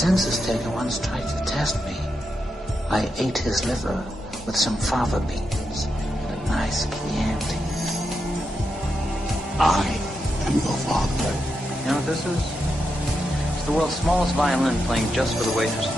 census taker once tried to test me. I ate his liver with some fava beans and a nice Chianti. I am your father. You know what this is? It's the world's smallest violin playing just for the waitresses.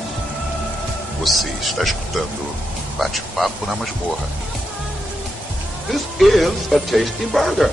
Você está escutando Bate-Papo na Masmorra. This is a tasty burger.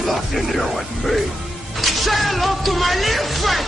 You're locked in here with me. Say hello to my little friend.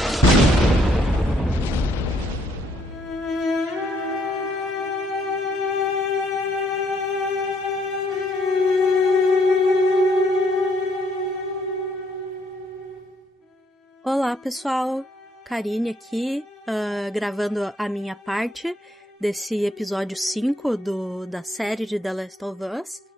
Olá, pessoal! Karine aqui, uh, gravando a minha parte desse episódio 5 do, da série de The Last of Us.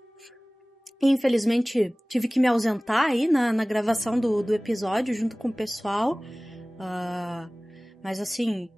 Infelizmente, tive que me ausentar aí na, na gravação do, do episódio junto com o pessoal. Uh, mas assim,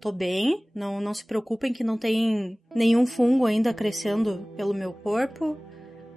tô bem, não, não se preocupem que não tem nenhum fungo ainda crescendo pelo meu corpo.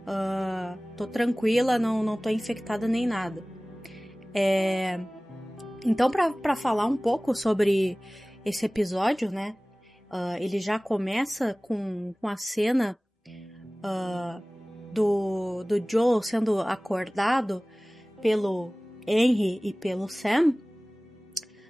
Uh, tô tranquila, não, não tô infectada nem nada. É... Então, para falar um pouco sobre esse episódio, né? Uh, ele já começa com, com a cena uh, do, do Joel sendo acordado pelo Henry e pelo Sam.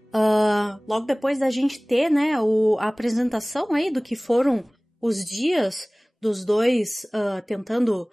Uh, logo depois da gente ter né, o, a apresentação aí do que foram os dias dos dois tentando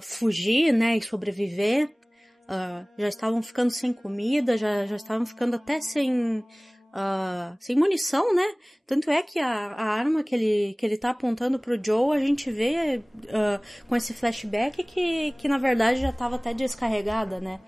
fugir né, e sobreviver. Uh, já estavam ficando sem comida, já, já estavam ficando até sem, uh, sem munição, né? Tanto é que a, a, arma que ele, que ele tá apontando pro Joe, a gente vê uh, com esse flashback que, que na verdade já estava até descarregada, né?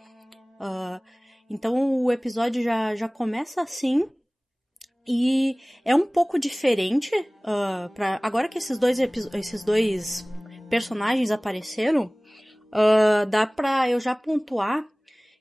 então o episódio já, já começa assim. E é um pouco diferente. Pra, agora que esses dois, esses dois personagens apareceram, Uh, dá pra eu já pontuar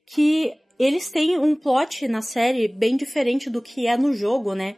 que eles têm um plot na série bem diferente do que é no jogo, né?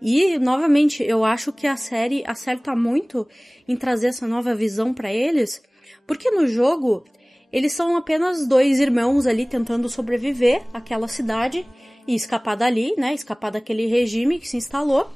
E, novamente, eu acho que a série acerta muito em trazer essa nova visão para eles, porque no jogo eles são apenas dois irmãos ali tentando sobreviver àquela cidade e escapar dali, né? Escapar daquele regime que se instalou.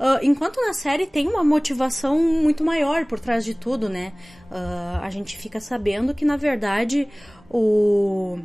Uh, enquanto na série tem uma motivação muito maior por trás de tudo, né? Uh, a gente fica sabendo que, na verdade, o,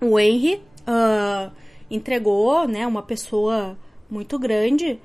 o Henry uh, entregou né, uma pessoa muito grande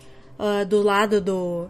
do lado do.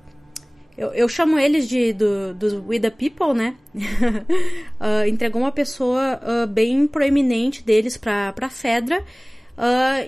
Eu, eu chamo eles de do, do We the People, né? entregou uma pessoa bem proeminente deles pra, pra Fedra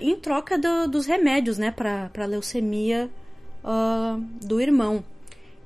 em troca do, dos remédios, né? Pra, pra leucemia uh, do irmão.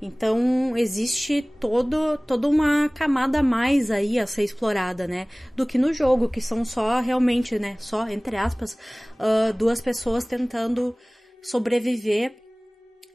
Então existe todo, toda uma camada a mais aí a ser explorada, né? Do que no jogo, que são só realmente, né? Só, entre aspas, uh, duas pessoas tentando sobreviver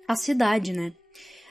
à cidade, né?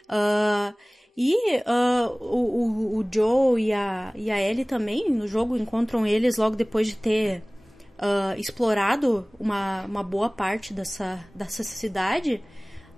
Uh, e uh, o, o, Joe e a, e a Ellie também no jogo encontram eles logo depois de ter explorado uma, uma boa parte dessa, dessa cidade.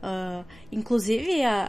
Uh, inclusive a,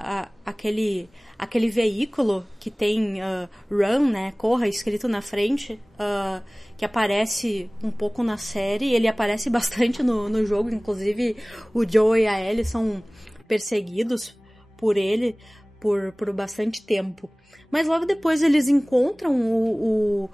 a, aquele, aquele veículo que tem uh, run, né, corra escrito na frente, uh, que aparece um pouco na série, ele aparece bastante no, no jogo, inclusive o Joe e a Ellie são perseguidos por ele por, por bastante tempo. Mas logo depois eles encontram o,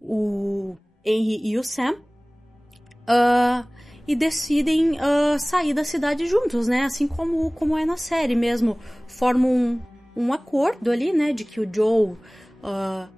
o, o Henry e o Sam. Uh, e decidem uh, sair da cidade juntos, né? Assim como, como é na série mesmo. Formam um, um acordo ali, né? De que o Joe, uh,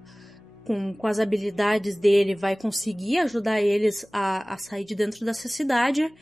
com, com as habilidades dele, vai conseguir ajudar eles a, a sair de dentro dessa cidade.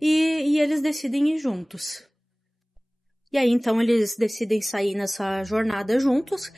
E, e eles decidem ir juntos. E aí então eles decidem sair nessa jornada juntos.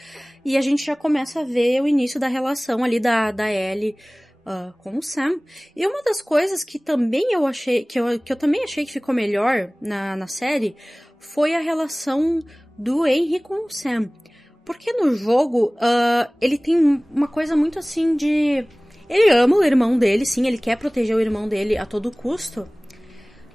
E a gente já começa a ver o início da relação ali da, da Ellie uh, com o Sam. E uma das coisas que também eu achei, que eu, que eu também achei que ficou melhor na, na série, foi a relação do Henry com o Sam. Porque no jogo, uh, ele tem uma coisa muito assim de. Ele ama o irmão dele, sim, ele quer proteger o irmão dele a todo custo.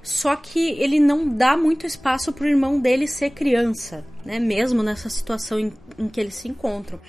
Só que ele não dá muito espaço pro irmão dele ser criança, né? Mesmo nessa situação em, em que eles se encontram.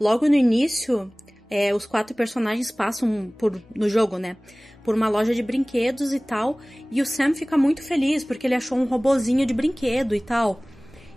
Logo no início, é, os quatro personagens passam por no jogo, né? Por uma loja de brinquedos e tal. E o Sam fica muito feliz porque ele achou um robozinho de brinquedo e tal.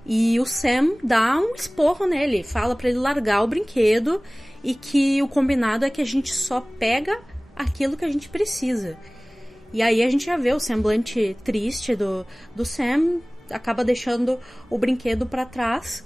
E o Sam dá um esporro nele, fala para ele largar o brinquedo e que o combinado é que a gente só pega aquilo que a gente precisa. E aí a gente já vê o semblante triste do, do Sam, acaba deixando o brinquedo para trás.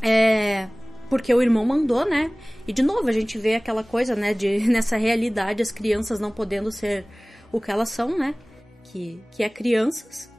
É, porque o irmão mandou, né? E de novo a gente vê aquela coisa, né, de nessa realidade as crianças não podendo ser o que elas são, né? Que, que é crianças.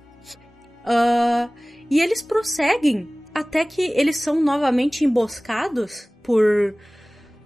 Uh, e eles prosseguem até que eles são novamente emboscados por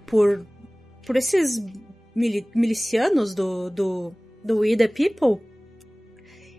por por esses milicianos do do do We the People.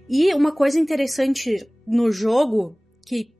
E uma coisa interessante no jogo que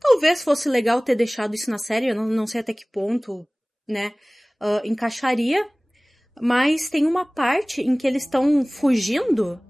talvez fosse legal ter deixado isso na série, eu não, não sei até que ponto, né, uh, encaixaria, mas tem uma parte em que eles estão fugindo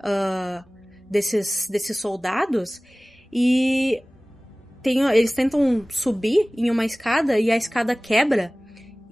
uh, desses, desses soldados e tem, eles tentam subir em uma escada e a escada quebra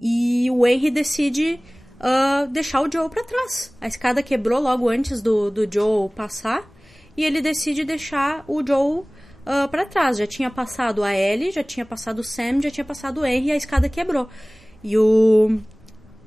e o Henry decide uh, deixar o Joe para trás. A escada quebrou logo antes do, do Joe passar e ele decide deixar o Joe uh, para trás. Já tinha passado a Ellie, já tinha passado o Sam, já tinha passado o Henry e a escada quebrou. E o,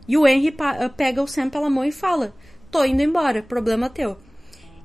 e o Henry pega o Sam pela mão e fala: Tô indo embora, problema teu.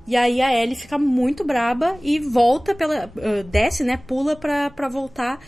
E aí a Ellie fica muito braba e volta pela. Uh, desce, né? Pula pra, pra voltar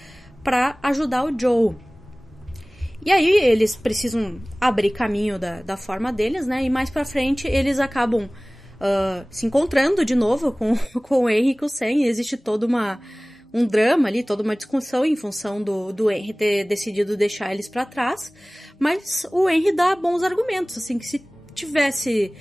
pra ajudar o Joe. E aí eles precisam abrir caminho da, da forma deles, né? E mais pra frente eles acabam uh, se encontrando de novo com, com o Henry e com o Sam. E existe toda uma um drama ali, toda uma discussão em função do, do Henry ter decidido deixar eles para trás. Mas o Henry dá bons argumentos, assim, que se tivesse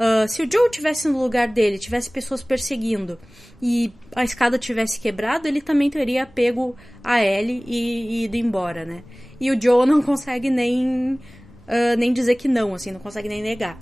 Uh, se o Joe tivesse no lugar dele, tivesse pessoas perseguindo e a escada tivesse quebrado, ele também teria pego a Ellie e, e ido embora, né? E o Joe não consegue nem, uh, nem dizer que não, assim, não consegue nem negar.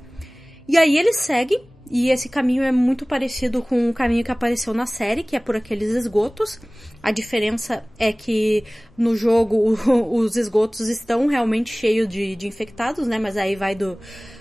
E aí ele segue, e esse caminho é muito parecido com o caminho que apareceu na série, que é por aqueles esgotos. A diferença é que no jogo os esgotos estão realmente cheios de, de infectados, né? Mas aí vai do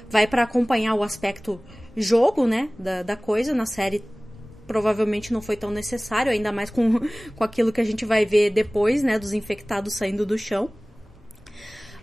vai para acompanhar o aspecto jogo, né, da, da coisa. Na série provavelmente não foi tão necessário, ainda mais com, com aquilo que a gente vai ver depois, né, dos infectados saindo do chão.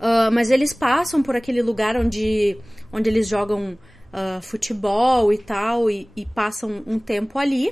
Uh, mas eles passam por aquele lugar onde, onde eles jogam uh, futebol e tal, e, e, passam um tempo ali.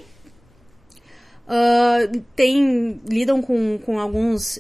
Uh, tem, lidam com, com alguns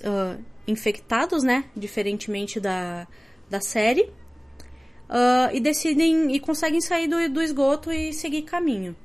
infectados, né, diferentemente da, da série uh, e decidem e conseguem sair do, do esgoto e seguir caminho.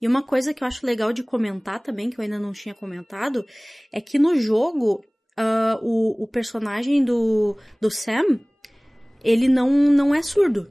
E uma coisa que eu acho legal de comentar também, que eu ainda não tinha comentado, é que no jogo uh, o, o personagem do, do Sam ele não, não é surdo.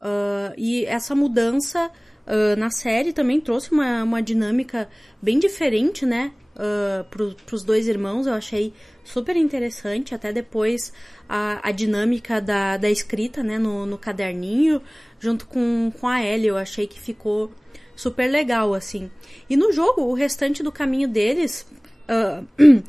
Uh, e essa mudança uh, na série também trouxe uma, uma dinâmica bem diferente, né? Uh, pro, pros dois irmãos, eu achei super interessante. Até depois a, a dinâmica da, da escrita, né, no, no caderninho, junto com, com a Ellie, eu achei que ficou super legal, assim. E no jogo, o restante do caminho deles, uh,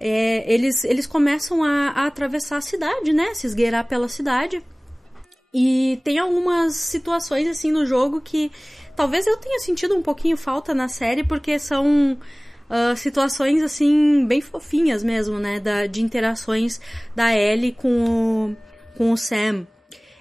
é, eles, eles começam a, a atravessar a cidade, né, se esgueirar pela cidade. E tem algumas situações, assim, no jogo que talvez eu tenha sentido um pouquinho falta na série, porque são uh, situações assim bem fofinhas mesmo, né, da, de interações da Ellie com o, com o Sam.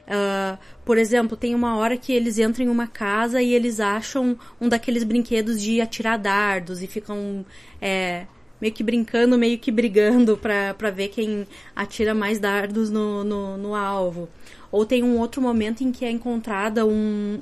Uh, por exemplo, tem uma hora que eles entram em uma casa e eles acham um daqueles brinquedos de atirar dardos e ficam é, meio que brincando, meio que brigando pra ver quem atira mais dardos no, no, no alvo. Ou tem um outro momento em que é encontrada um,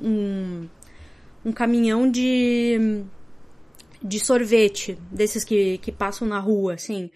um, um caminhão de de sorvete, desses que, que passam na rua, assim.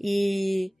E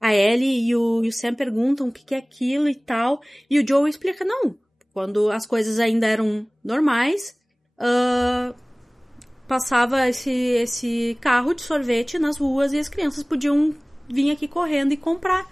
a Ellie e o, e o Sam perguntam o que, que é aquilo e tal. E o Joe explica, não, quando as coisas ainda eram normais, uh, passava esse, esse carro de sorvete nas ruas e as crianças podiam vir aqui correndo e comprar.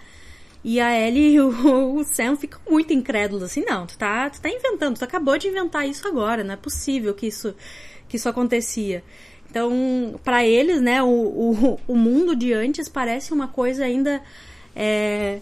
E a Ellie e o, o Sam ficam muito incrédulos, assim, não, tu tá, tu tá inventando, tu acabou de inventar isso agora, não é possível que isso, que isso acontecia. Então, para eles, né, o, o, o, mundo de antes parece uma coisa ainda é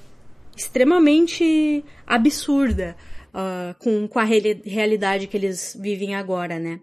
extremamente absurda uh, com, com a realidade que eles vivem agora, né?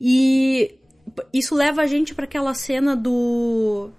E isso leva a gente para aquela cena do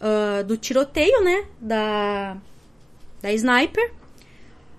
uh, do tiroteio, né? Da da sniper,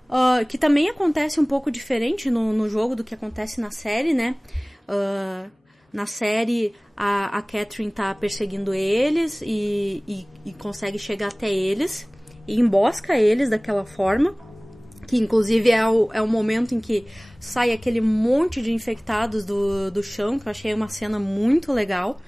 uh, que também acontece um pouco diferente no, no jogo do que acontece na série, né? Uh, na série, a, a Catherine tá perseguindo eles e, e, e consegue chegar até eles e embosca eles daquela forma. Que inclusive é o, é o momento em que sai aquele monte de infectados do, do chão, que eu achei uma cena muito legal.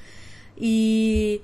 E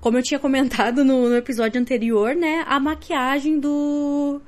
como eu tinha comentado no, no episódio anterior, né, a maquiagem do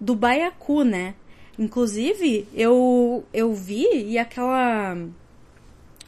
do Baiacu, né? Inclusive, eu eu vi e aquela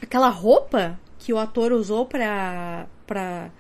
aquela roupa que o ator usou para para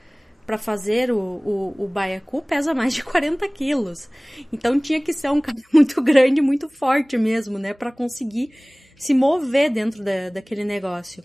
para fazer o, o, o baiacu pesa mais de 40 quilos. Então tinha que ser um cara muito grande, muito forte mesmo, né? para conseguir se mover dentro da, daquele negócio.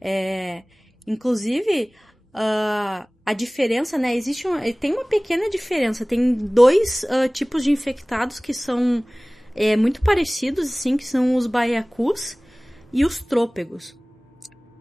É, inclusive, uh, a diferença, né? Existe uma, tem uma pequena diferença. Tem dois uh, tipos de infectados que são é, muito parecidos, assim, que são os baiacus e os trôpegos.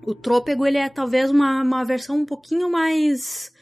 O trôpego, ele é talvez uma, uma versão um pouquinho mais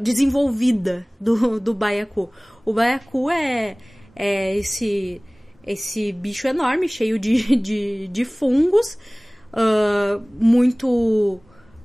desenvolvida do, do baiacu. O baiacu é, é esse, esse bicho enorme, cheio de, de, de fungos, uh, muito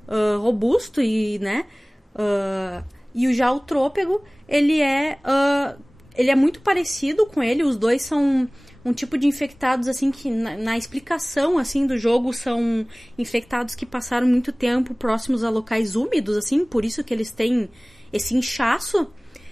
uh, robusto e, né? e já o trôpego, ele é, ele é muito parecido com ele, os dois são um tipo de infectados assim que na, na, explicação assim do jogo são infectados que passaram muito tempo próximos a locais úmidos assim, por isso que eles têm esse inchaço.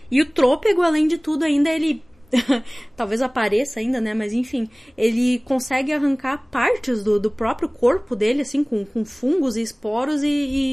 E o trôpego, além de tudo, ainda ele talvez apareça ainda, né? Mas enfim, ele consegue arrancar partes do, do próprio corpo dele, assim, com, com fungos e esporos e,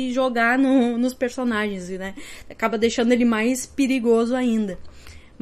e jogar no, nos personagens, né? Acaba deixando ele mais perigoso ainda.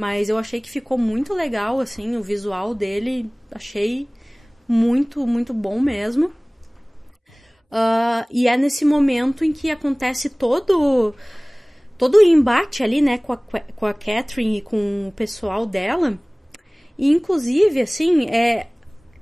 Mas eu achei que ficou muito legal, assim, o visual dele. Achei muito, muito bom mesmo. Uh, e é nesse momento em que acontece todo todo o embate ali, né, com a, com a Catherine e com o pessoal dela. E, inclusive, assim, é,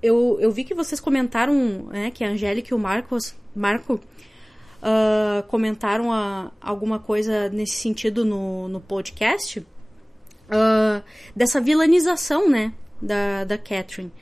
eu, eu vi que vocês comentaram, né, que a Angélica e o Marcos, Marco uh, comentaram a, alguma coisa nesse sentido no, no podcast uh, dessa vilanização, né, da, da Catherine.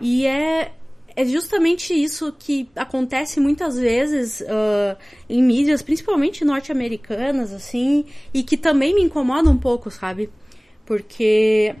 E é, é justamente isso que acontece muitas vezes uh, em mídias, principalmente norte-americanas, assim, e que também me incomoda um pouco, sabe? Porque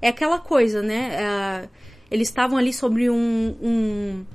é aquela coisa, né? Uh, eles estavam ali sobre um, um,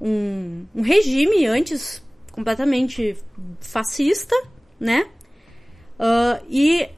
um, um regime antes completamente fascista, né? Uh, e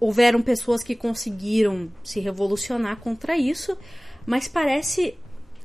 houveram pessoas que conseguiram se revolucionar contra isso, mas parece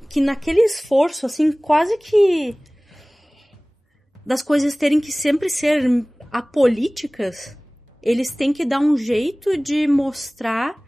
que naquele esforço, assim, quase que das coisas terem que sempre ser apolíticas, eles têm que dar um jeito de mostrar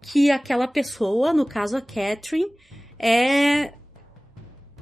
que aquela pessoa, no caso a Catherine, é.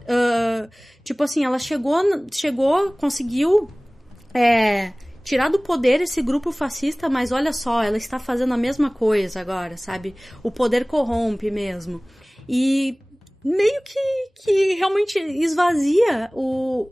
Uh, tipo assim, ela chegou, chegou, conseguiu é, tirar do poder esse grupo fascista, mas olha só, ela está fazendo a mesma coisa agora, sabe? O poder corrompe mesmo. E meio que, que realmente esvazia o,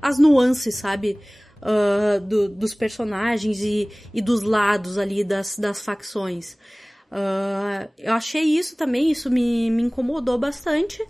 as nuances, sabe? Uh, do, dos personagens e, e dos lados ali das, das facções. Uh, eu achei isso também, isso me, me incomodou bastante.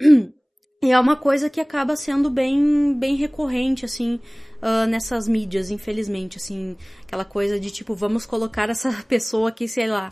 E é uma coisa que acaba sendo bem, bem recorrente, assim, uh, nessas mídias, infelizmente, assim, aquela coisa de tipo, vamos colocar essa pessoa aqui, sei lá,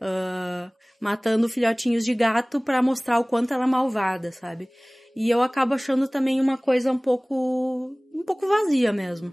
uh, matando filhotinhos de gato para mostrar o quanto ela é malvada, sabe? E eu acabo achando também uma coisa um pouco um pouco vazia mesmo.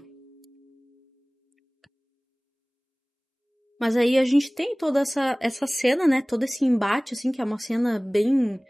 Mas aí a gente tem toda essa, essa cena, né? Todo esse embate, assim, que é uma cena bem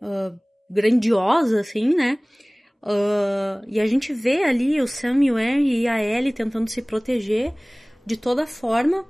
uh, grandiosa, assim, né? Uh, e a gente vê ali o Samuel e a Ellie tentando se proteger de toda forma.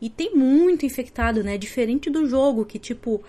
E tem muito infectado, né? Diferente do jogo, que tipo,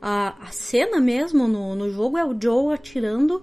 a, a cena mesmo no, no jogo é o Joe atirando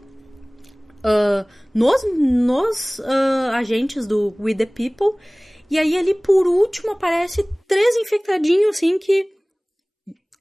uh, nos, nos uh, agentes do We the People. E aí ali por último aparece três infectadinhos assim que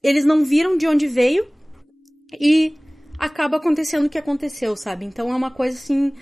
eles não viram de onde veio e acaba acontecendo o que aconteceu, sabe? Então é uma coisa assim,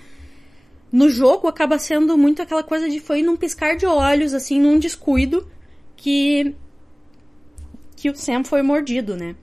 no jogo acaba sendo muito aquela coisa de foi num piscar de olhos assim, num descuido que que o Sam foi mordido, né?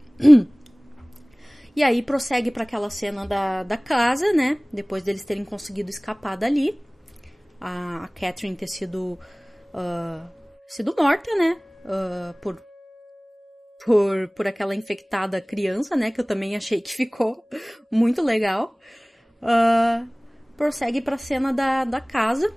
E aí prossegue para aquela cena da, da casa, né? Depois deles terem conseguido escapar dali. A, a Catherine ter sido, uh, sido morta, né? Uh, por, por, por aquela infectada criança, né? Que eu também achei que ficou muito legal. Uh, prossegue pra cena da, da casa,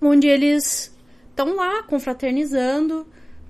onde eles estão lá confraternizando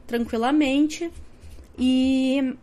tranquilamente. E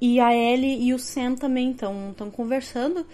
e a Ellie e o Sam também estão conversando.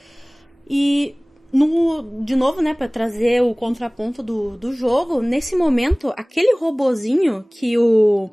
E no, de novo, né, para trazer o contraponto do, do jogo, nesse momento, aquele robozinho que o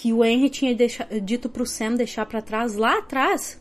que o Henry tinha deixa, dito pro Sam deixar para trás lá atrás,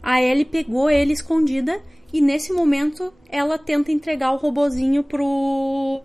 a Ellie pegou ele escondida e nesse momento ela tenta entregar o robozinho pro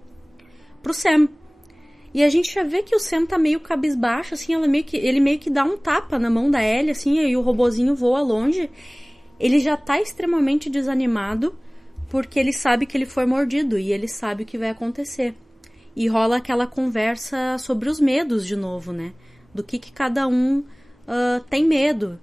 pro Sam. E a gente já vê que o Sam tá meio cabisbaixo, assim, ela meio que, ele meio que dá um tapa na mão da Ellie, assim, e o robozinho voa longe. Ele já tá extremamente desanimado, porque ele sabe que ele foi mordido, e ele sabe o que vai acontecer. E rola aquela conversa sobre os medos de novo, né? Do que, que cada um uh, tem medo.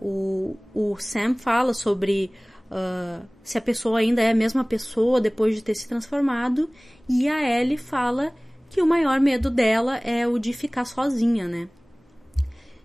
O, o Sam fala sobre uh, se a pessoa ainda é a mesma pessoa depois de ter se transformado, e a Ellie fala que o maior medo dela é o de ficar sozinha, né?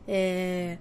É,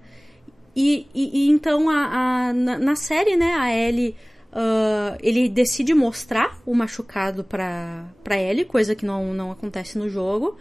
e, e, e, então a, a na, na, série, né, a Ellie, uh, ele decide mostrar o machucado pra, pra Ellie, coisa que não, não acontece no jogo.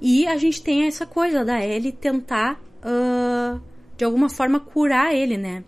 E a gente tem essa coisa da Ellie tentar, uh, de alguma forma, curar ele, né?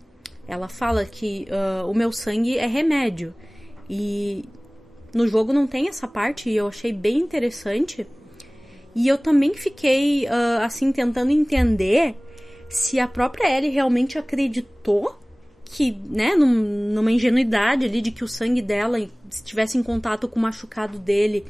Ela fala que uh, o meu sangue é remédio. E no jogo não tem essa parte e eu achei bem interessante. E eu também fiquei, uh, assim, tentando entender se a própria Ellie realmente acreditou que, né, num, numa ingenuidade ali de que o sangue dela, se estivesse em contato com o machucado dele,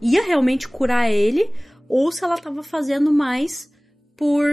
ia realmente curar ele, ou se ela estava fazendo mais por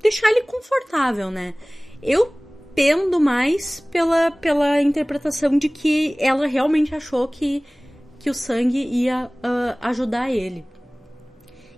deixar ele confortável, né? Eu pendo mais pela, pela interpretação de que ela realmente achou que, que o sangue ia uh, ajudar ele.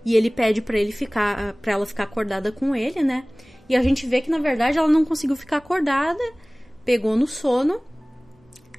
E ele pede para ele ficar, para ela ficar acordada com ele, né? E a gente vê que na verdade ela não conseguiu ficar acordada, pegou no sono.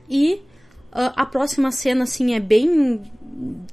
E uh, a próxima cena assim é bem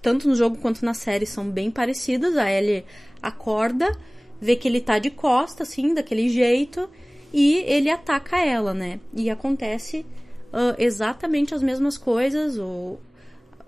tanto no jogo quanto na série são bem parecidas. A Ellie acorda, vê que ele tá de costa assim, daquele jeito, e ele ataca ela, né? E acontece uh, exatamente as mesmas coisas. O,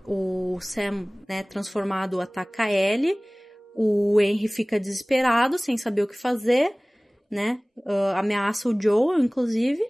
o Sam, né, transformado, ataca a Ellie. O Henry fica desesperado, sem saber o que fazer, né? Uh, ameaça o Joe, inclusive.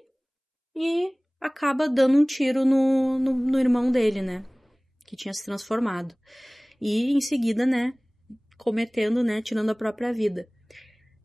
E acaba dando um tiro no, no, no irmão dele, né? Que tinha se transformado. E em seguida, né? Cometendo, né? Tirando a própria vida.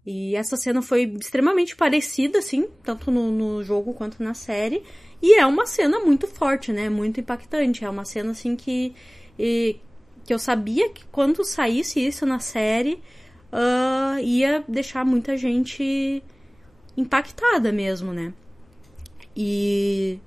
E essa cena foi extremamente parecida, assim, tanto no, no, jogo quanto na série. E é uma cena muito forte, né? Muito impactante. É uma cena, assim, que, e, que eu sabia que quando saísse isso na série, uh, ia deixar muita gente impactada mesmo, né? E,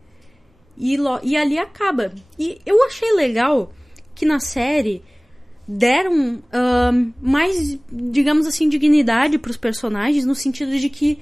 e, e ali acaba. E eu achei legal que na série deram uh, mais, digamos assim, dignidade para os personagens, no sentido de que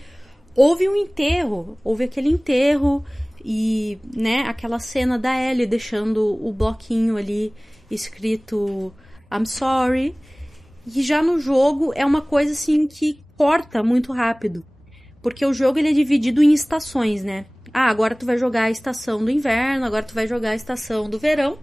houve um enterro, houve aquele enterro e, né, aquela cena da Ellie deixando o bloquinho ali escrito I'm sorry. E já no jogo é uma coisa assim que corta muito rápido. Porque o jogo ele é dividido em estações, né? Ah, agora tu vai jogar a estação do inverno, agora tu vai jogar a estação do verão.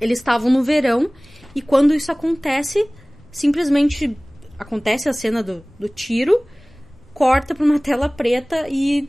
Eles estavam no verão e quando isso acontece, simplesmente acontece a cena do, do tiro, corta para uma tela preta e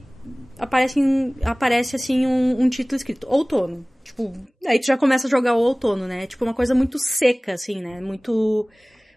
aparece, aparece assim um, um, título escrito outono. Tipo, aí tu já começa a jogar o outono, né? Tipo uma coisa muito seca, assim, né? Muito,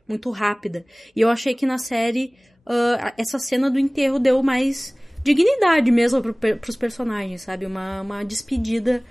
muito rápida. E eu achei que na série uh, essa cena do enterro deu mais dignidade mesmo pro, pros personagens, sabe? Uma, uma despedida,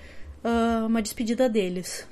uh, uma despedida deles.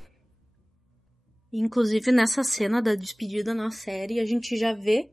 Inclusive nessa cena da despedida na série, a gente já vê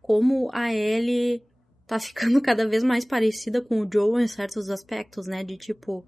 como a Ellie tá ficando cada vez mais parecida com o Joe em certos aspectos, né? De tipo,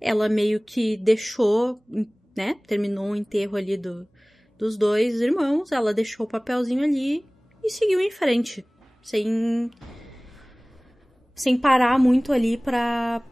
ela meio que deixou, né? Terminou o enterro ali do, dos dois irmãos, ela deixou o papelzinho ali e seguiu em frente, sem sem parar muito ali pra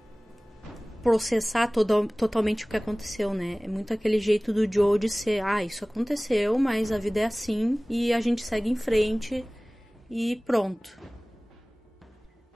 processar todo, totalmente o que aconteceu, né? É muito aquele jeito do Joe de ser, ah, isso aconteceu, mas a vida é assim e a gente segue em frente e pronto.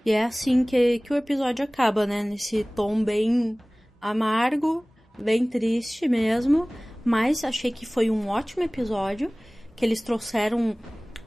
E é assim que, que o episódio acaba, né? Nesse tom bem amargo, bem triste mesmo, mas achei que foi um ótimo episódio, que eles trouxeram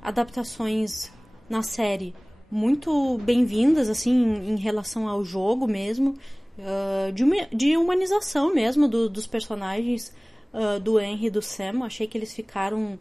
adaptações na série muito bem-vindas, assim, em, relação ao jogo mesmo, uh, de, de, humanização mesmo do, dos personagens uh, do Henry e do Sam. Achei que eles ficaram.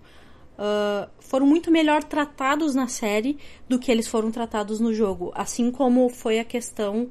Uh, foram muito melhor tratados na série do que eles foram tratados no jogo. Assim como foi a questão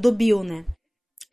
do Bill, né?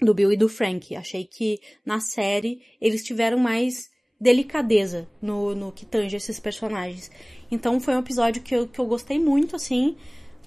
Do Bill e do Frank. Achei que na série eles tiveram mais delicadeza no, no que tange esses personagens. Então foi um episódio que eu, que eu gostei muito, assim.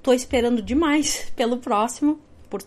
Tô esperando demais pelo próximo, por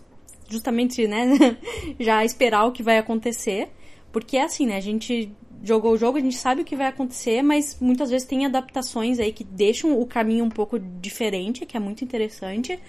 justamente, né, já esperar o que vai acontecer. Porque é assim, né, a gente jogou o jogo, a gente sabe o que vai acontecer, mas muitas vezes tem adaptações aí que deixam o caminho um pouco diferente, que é muito interessante.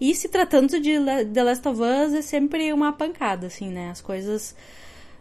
E se tratando de The Last of Us, é sempre uma pancada, assim, né? As coisas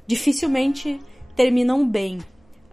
dificilmente terminam bem.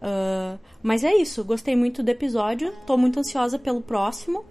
Uh, mas é isso, gostei muito do episódio, tô muito ansiosa pelo próximo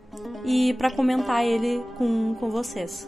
e para comentar ele com, com vocês.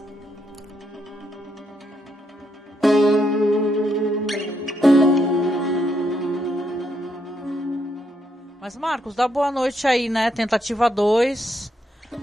Mas Marcos, dá boa noite aí, né? Tentativa 2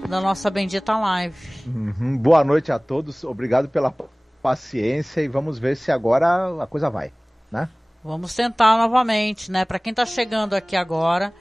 da nossa bendita live. Uhum. Boa noite a todos, obrigado pela paciência e vamos ver se agora a coisa vai, né? Vamos tentar novamente, né? Para quem está chegando aqui agora,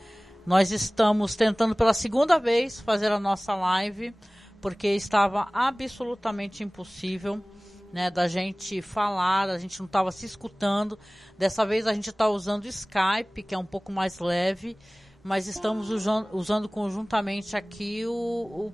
nós estamos tentando pela segunda vez fazer a nossa live, porque estava absolutamente impossível, né, da gente falar, a gente não estava se escutando. Dessa vez a gente está usando Skype, que é um pouco mais leve, mas estamos usando, conjuntamente aqui o, o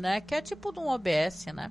né, que é tipo de um OBS, né?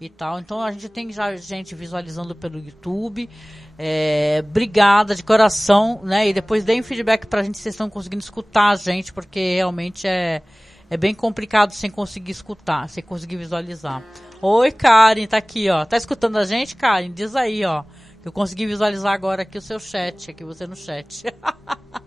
e tal. Então a gente tem já gente visualizando pelo YouTube. É, obrigada de coração, né? E depois deem feedback pra gente se vocês estão conseguindo escutar a gente, porque realmente é, é bem complicado sem conseguir escutar, sem conseguir visualizar. Oi, Karen, tá aqui, ó. Tá escutando a gente, Karen? Diz aí, ó. Eu consegui visualizar agora aqui o seu chat, aqui você no chat.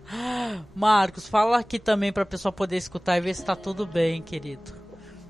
Marcos, fala aqui também pra pessoa poder escutar e ver se tá tudo bem, querido.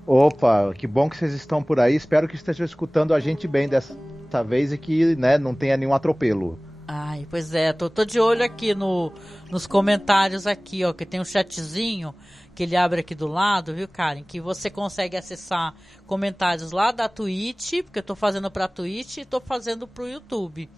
Opa, que bom que vocês estão por aí. Espero que estejam escutando a gente bem dessa vez e que né, não tenha nenhum atropelo. Ai, pois é, tô, tô de olho aqui no, nos comentários aqui, ó, que tem um chatzinho que ele abre aqui do lado, viu, Karen? Que você consegue acessar comentários lá da Twitch, porque eu tô fazendo pra Twitch e tô fazendo pro YouTube.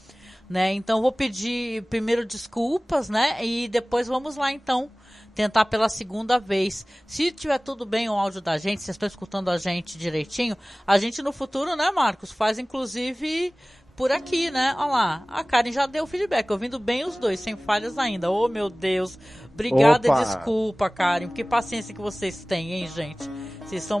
Né? Então vou pedir primeiro desculpas, né? E depois vamos lá então tentar pela segunda vez. Se tiver tudo bem o áudio da gente, vocês estão escutando a gente direitinho, a gente no futuro, né, Marcos, faz inclusive por aqui, né? Olha lá, a Karen já deu feedback, ouvindo bem os dois, sem falhas ainda. Oh, meu Deus. Obrigada Opa. e desculpa, Karen. Que paciência que vocês têm, hein, gente? Vocês são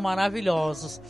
maravilhosos.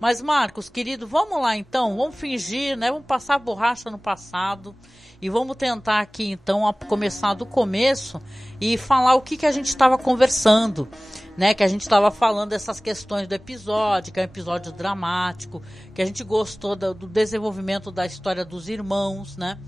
Mas, Marcos, querido, vamos lá então. Vamos fingir, né? Vamos passar borracha no passado. E vamos tentar aqui então começar do começo e falar o que, que a gente estava conversando, né? Que a gente estava falando dessas questões do episódio, que é um episódio dramático, que a gente gostou do, do desenvolvimento da história dos irmãos, né?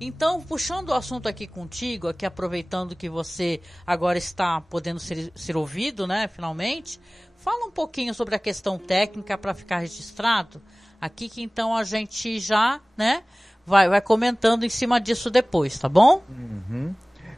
Então, puxando o assunto aqui contigo, aqui aproveitando que você agora está podendo ser, ser ouvido, né, finalmente, fala um pouquinho sobre a questão técnica para ficar registrado aqui, que então a gente já, né, vai, vai comentando em cima disso depois, tá bom? Uhum.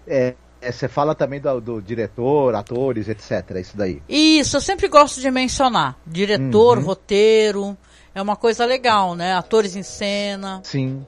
É, é, você fala também do, do, diretor, atores, etc. Isso daí. Isso, eu sempre gosto de mencionar. Diretor, uhum. roteiro. É uma coisa legal, né? Atores em cena. Sim.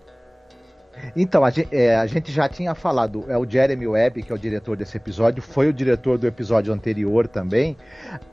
Então, a gente, é, a gente, já tinha falado, é o Jeremy Webb, que é o diretor desse episódio, foi o diretor do episódio anterior também.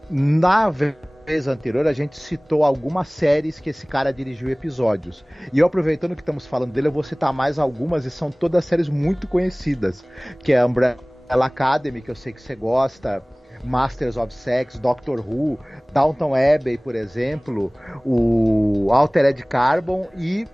Na vez anterior a gente citou algumas séries que esse cara dirigiu episódios. E eu aproveitando que estamos falando dele, eu vou citar mais algumas e são todas séries muito conhecidas, que é Umbrella Academy, que eu sei que você gosta, Masters of Sex, Doctor Who, Downton Abbey, por exemplo, o Altered Carbon e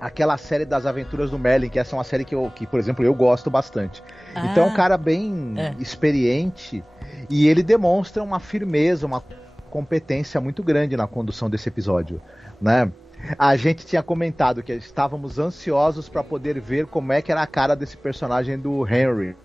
aquela série das aventuras do Merlin, que essa é uma série que, eu, que por exemplo, eu gosto bastante. Ah, então é um cara bem é. experiente e ele demonstra uma firmeza, uma competência muito grande na condução desse episódio, né? A gente tinha comentado que estávamos ansiosos para poder ver como é que era a cara desse personagem do Henry,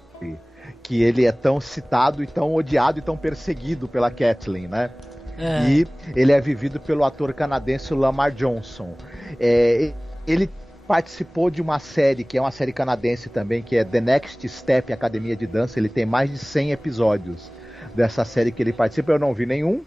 que ele é tão citado e tão odiado e tão perseguido pela Kathleen, né? É. E ele é vivido pelo ator canadense Lamar Johnson. É, ele participou de uma série que é uma série canadense também, que é The Next Step Academia de Dança. Ele tem mais de 100 episódios dessa série que ele participa. Eu não vi nenhum,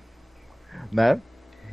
né?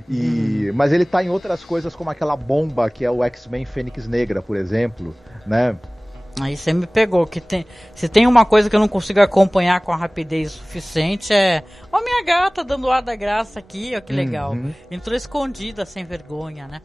E, hum. Mas ele tá em outras coisas como aquela bomba que é o X-Men Fênix Negra, por exemplo, né? Aí você me pegou, que tem. Se tem uma coisa que eu não consigo acompanhar com a rapidez suficiente é. Ó, minha gata dando ar da graça aqui, ó, que legal. Uhum. Entrou escondida, sem vergonha, né?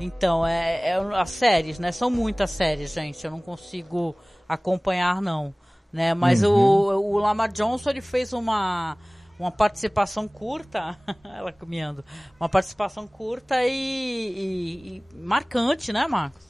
Então, é, é, as séries, né? São muitas séries, gente. Eu não consigo acompanhar, não. Né? Mas uhum. o, o Lamar Johnson ele fez uma uma participação curta, ela caminhando, uma participação curta e, e, e, marcante, né, Marcos?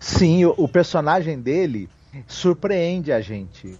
Sim, o, o, personagem dele surpreende a gente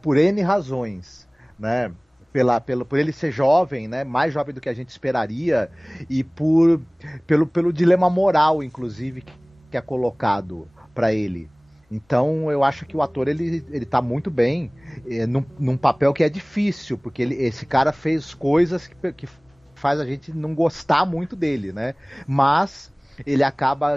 por N razões, né? Pela, pelo, por ele ser jovem, né? Mais jovem do que a gente esperaria e por pelo, pelo dilema moral, inclusive, que é colocado para ele. Então eu acho que o ator ele, ele tá muito bem é, num, num, papel que é difícil, porque ele, esse cara fez coisas que, que faz a gente não gostar muito dele, né? Mas ele acaba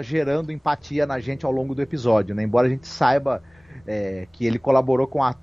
gerando empatia na gente ao longo do episódio, né? Embora a gente saiba é, que ele colaborou com a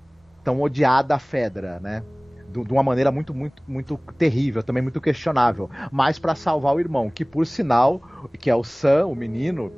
tão odiada Fedra, né? De, uma maneira muito, muito, muito terrível, também muito questionável. Mas para salvar o irmão, que por sinal, que é o Sam, o menino,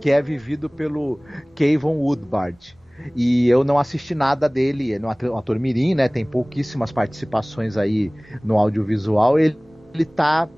que é vivido pelo Kayvon Woodbard. E eu não assisti nada dele, é um ator mirim, né? Tem pouquíssimas participações aí no audiovisual. Ele, ele tá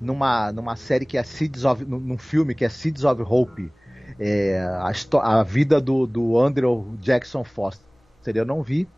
numa, numa série que é Seeds of. num filme que é Seeds of Hope. É, a, a, vida do, do Andrew Jackson Foster. Eu não vi,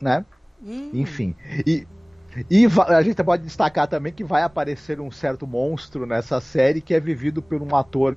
né? Hum. Enfim. E, e a gente pode destacar também que vai aparecer um certo monstro nessa série que é vivido por um ator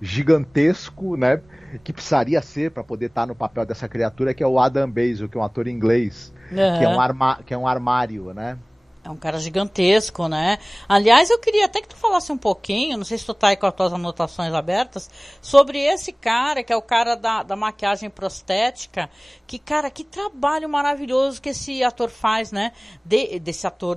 gigantesco, né? Que precisaria ser para poder estar tá no papel dessa criatura, que é o Adam Basil, que é um ator inglês, uhum. que, é um arma que é um armário, né? É um cara gigantesco, né? Aliás, eu queria até que tu falasse um pouquinho, não sei se tu tá aí com as tuas anotações abertas, sobre esse cara, que é o cara da, da maquiagem prostética, que, cara, que trabalho maravilhoso que esse ator faz, né? De, desse ator,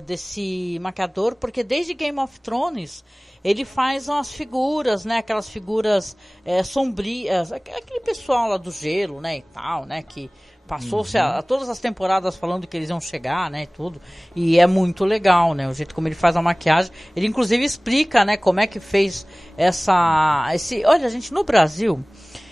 desse maquiador, porque desde Game of Thrones ele faz umas figuras, né? Aquelas figuras é, sombrias, aquele pessoal lá do gelo, né? E tal, né? Que passou-se uhum. a, a, todas as temporadas falando que eles iam chegar, né? E tudo. E é muito legal, né? O jeito como ele faz a maquiagem. Ele inclusive explica, né? Como é que fez essa, esse. Olha, gente, no Brasil,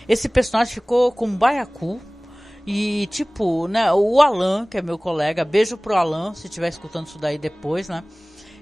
esse personagem ficou com um baiacu. E, tipo, né, o Alan, que é meu colega, beijo pro Alan, se estiver escutando isso daí depois, né?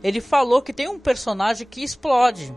ele falou que tem um personagem que explode.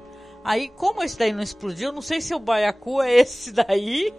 Aí, como esse daí não explodiu, não sei se o Baiacu é esse daí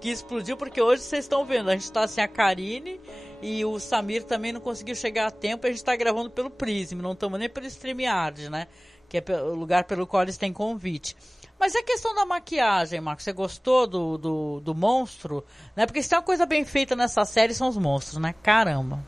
que explodiu, porque hoje vocês estão vendo, a gente tá sem a Karine e o Samir também não conseguiu chegar a tempo, a gente tá gravando pelo Prism, não estamos nem pelo StreamYard, né? Que é o lugar pelo qual eles têm convite. Mas a questão da maquiagem, Marcos, você gostou do, do, do monstro? Né? Porque se tem uma coisa bem feita nessa série são os monstros, né? Caramba.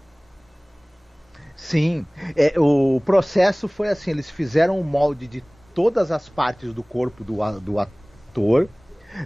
Sim, é, o processo foi assim: eles fizeram o molde de todas as partes do corpo do, do ator,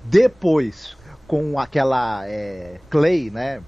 depois com aquela é, clay, né?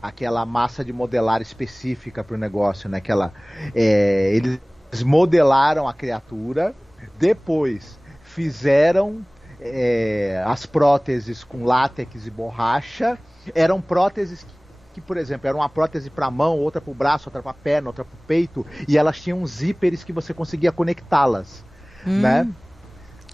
Aquela massa de modelar específica para o negócio, né? Aquela, é, eles modelaram a criatura, depois fizeram é, as próteses com látex e borracha. Eram próteses que que, por exemplo, era uma prótese para mão, outra para o braço, outra para a perna, outra para o peito, e elas tinham zíperes que você conseguia conectá-las, hum, né?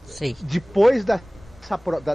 Sei. Depois da,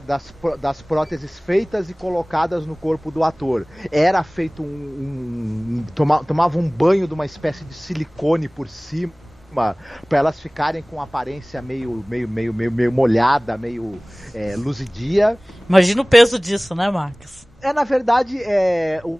das, das próteses feitas e colocadas no corpo do ator. Era feito um. um toma, tomava um banho de uma espécie de silicone por cima para elas ficarem com aparência meio, meio, meio, meio, meio molhada, meio é, luzidia. Imagina o peso disso, né, Marcos? É, na verdade, é, o,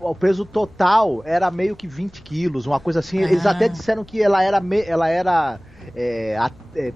o, peso total era meio que 20 quilos, uma coisa assim. Ah. Eles até disseram que ela era. Me, ela era é, é,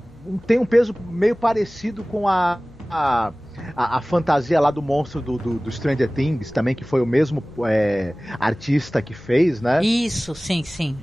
tem um peso meio parecido com a, a, a, a fantasia lá do monstro do, do, do, Stranger Things, também, que foi o mesmo é, artista que fez, né? Isso, sim, sim.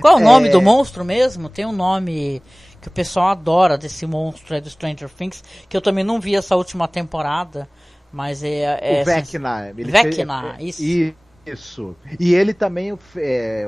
Qual é o nome do monstro mesmo? Tem um nome que o pessoal adora desse monstro aí do Stranger Things, que eu também não vi essa última temporada, mas é... é o Vecna. Ele Vecna, fez, isso. Isso. E ele também é,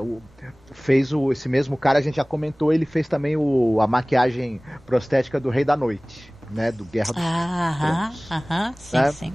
fez o, esse mesmo cara, a gente já comentou, ele fez também o, a maquiagem prostética do Rei da Noite, né? Do Guerra dos Aham, aham, sim, né? sim.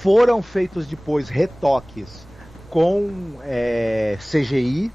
Foram feitos depois retoques com é, CGI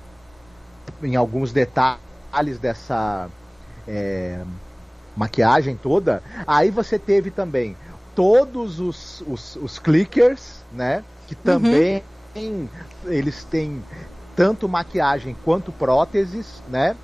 em alguns detalhes dessa é, maquiagem toda. Aí você teve também todos os, os, os clickers, né? Que também uhum. eles têm tanto maquiagem quanto próteses, né?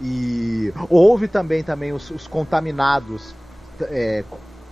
E houve também, também os, os contaminados é,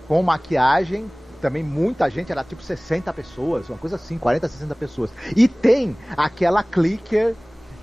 com maquiagem, também muita gente, era tipo 60 pessoas, uma coisa assim, 40, 60 pessoas. E tem aquela clicker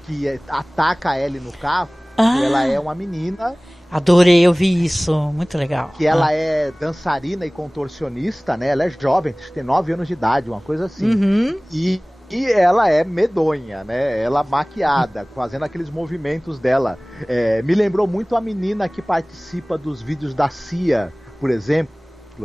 que ataca a Ellie no carro, ah. ela é uma menina. Adorei, eu vi isso, muito legal. Que ela ah. é dançarina e contorcionista, né? Ela é jovem, tem 9 anos de idade, uma coisa assim. Uhum. E, e ela é medonha, né? Ela maquiada, fazendo aqueles movimentos dela. É, me lembrou muito a menina que participa dos vídeos da CIA, por exemplo,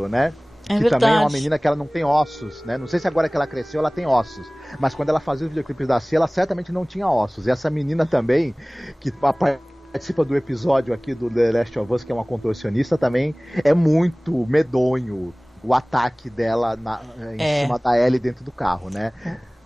né? É que verdade. também é uma menina que ela não tem ossos, né? Não sei se agora que ela cresceu ela tem ossos, mas quando ela fazia os videoclipes da Cia, ela certamente não tinha ossos. E essa menina também, que participa do episódio aqui do The Last of Us, que é uma contorcionista também, é muito medonho o ataque dela na, em é. cima da Ellie dentro do carro, né?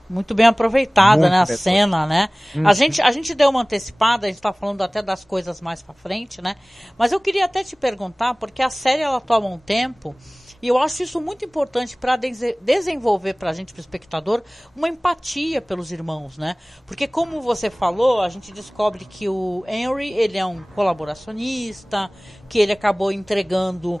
Muito bem aproveitada, Muito né? A cena, né? Uhum. A, gente, a gente deu uma antecipada, a gente tá falando até das coisas mais pra frente, né? Mas eu queria até te perguntar, porque a série ela toma um tempo e eu acho isso muito importante para desenvolver para a gente, para o espectador, uma empatia pelos irmãos, né? Porque como você falou, a gente descobre que o Henry ele é um colaboracionista, que ele acabou entregando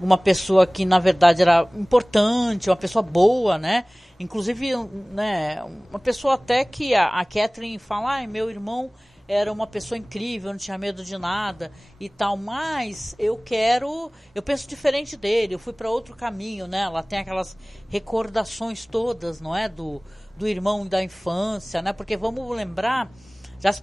uma pessoa que na verdade era importante, uma pessoa boa, né? Inclusive, né, uma pessoa até que a, a Catherine fala, ai, meu irmão era uma pessoa incrível, não tinha medo de nada e tal, mas eu quero, eu penso diferente dele, eu fui para outro caminho, né? Ela tem aquelas recordações todas, não é, do do irmão da infância, né? Porque vamos lembrar, já se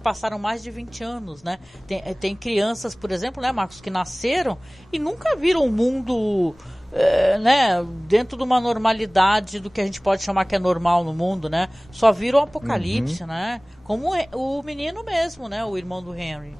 passaram mais de 20 anos, né? Tem, tem crianças, por exemplo, né, Marcos, que nasceram e nunca viram o mundo é, né, dentro de uma normalidade do que a gente pode chamar que é normal no mundo, né? Só viram o apocalipse, uhum. né? Como o menino mesmo, né? O irmão do Henry.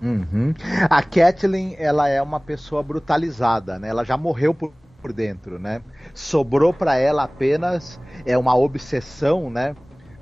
Uhum. A Kathleen, ela é uma pessoa brutalizada, né? Ela já morreu por, por dentro, né? Sobrou para ela apenas é uma obsessão, né?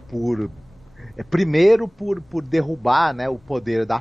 Por é, primeiro por, por derrubar, né, o poder da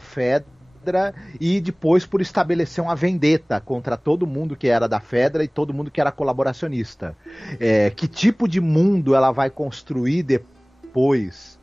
Fedra e depois por estabelecer uma vendetta contra todo mundo que era da Fedra e todo mundo que era colaboracionista. É, que tipo de mundo ela vai construir depois?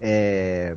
É,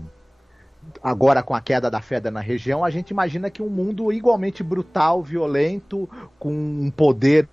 agora com a queda da Fedra na região, a gente imagina que um mundo igualmente brutal, violento, com um poder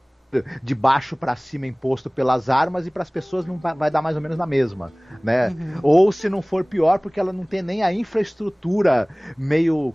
de baixo para cima imposto pelas armas e para as pessoas não vai, vai, dar mais ou menos na mesma, né? Uhum. Ou se não for pior, porque ela não tem nem a infraestrutura meio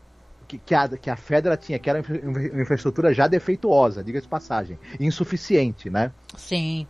que, que, a, que a Fedra tinha, que era uma infraestrutura já defeituosa, diga de passagem, insuficiente, né? Sim.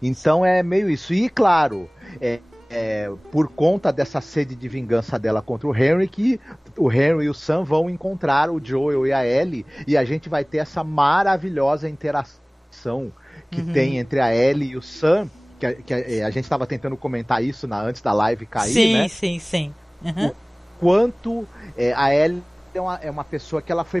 Então é meio isso. E claro, é, é, por conta dessa sede de vingança dela contra o Henry, que o Henry e o Sam vão encontrar o Joel e a Ellie, e a gente vai ter essa maravilhosa interação que uhum. tem entre a Ellie e o Sam, que a, que a, é, a gente estava tentando comentar isso na, antes da live cair, sim, né? Sim, sim, sim. Uhum. Quanto é, a Ellie é uma, é uma pessoa que ela foi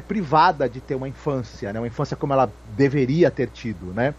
privada de ter uma infância, né? Uma infância como ela deveria ter tido, né?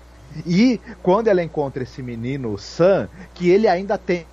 E quando ela encontra esse menino Sam, que ele ainda tem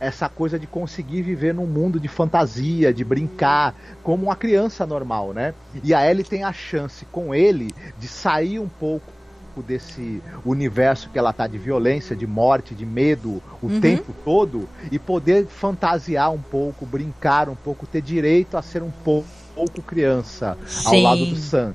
essa coisa de conseguir viver num mundo de fantasia, de brincar, como uma criança normal, né? E a Ellie tem a chance com ele de sair um pouco pouco desse universo que ela tá de violência, de morte, de medo o Uhum. tempo todo e poder fantasiar um pouco, brincar um pouco, ter direito a ser um pouco, pouco criança ao Sim. lado do Sam.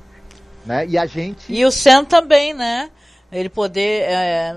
Né? E a gente. E o Sam também, né? Ele poder é,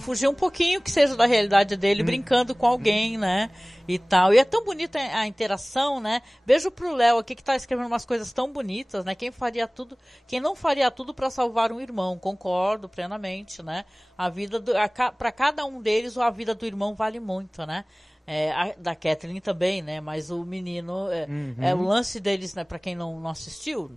fugir um pouquinho que seja da realidade dele, brincando com alguém, né? E tal. E é tão bonita a interação, né? Beijo pro Léo aqui que tá escrevendo umas coisas tão bonitas, né? Quem faria tudo, quem não faria tudo para salvar um irmão, concordo plenamente, né? A vida do, a, ca- pra cada um deles, a vida do irmão vale muito, né? É, a- da Kathleen também, né? Mas o menino. É, é o lance deles, né? Pra quem não, não assistiu, não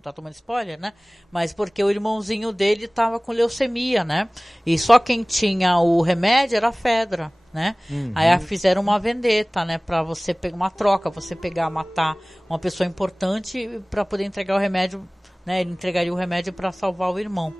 tá tomando spoiler, né? Mas porque o irmãozinho dele tava com leucemia, né? E só quem tinha o remédio era a Fedra, né? Aí a- fizeram uma vendetta, né? Pra você pegar uma troca, você pegar, matar uma pessoa importante pra poder entregar o remédio, né? Ele entregaria o remédio pra salvar o irmão.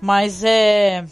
Mas é.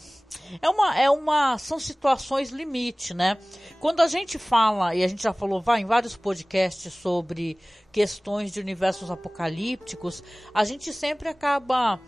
É uma, é uma. São situações limite, né? Quando a gente fala, e a gente já falou vai, em vários podcasts sobre questões de universos apocalípticos, a gente sempre acaba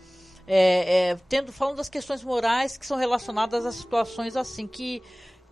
é, é, tendo, falando das questões morais que são relacionadas a situações assim, que,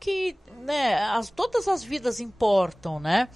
que né, as, todas as vidas importam, né?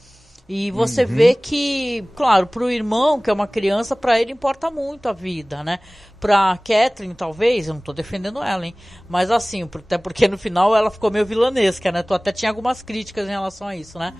E você vê que, claro, para o irmão, que é uma criança, para ele importa muito a vida, né? Pra Catherine, talvez, eu não tô defendendo ela, hein? Mas assim, até porque no final ela ficou meio vilanesca, né? Tu até tinha algumas críticas em relação a isso, né?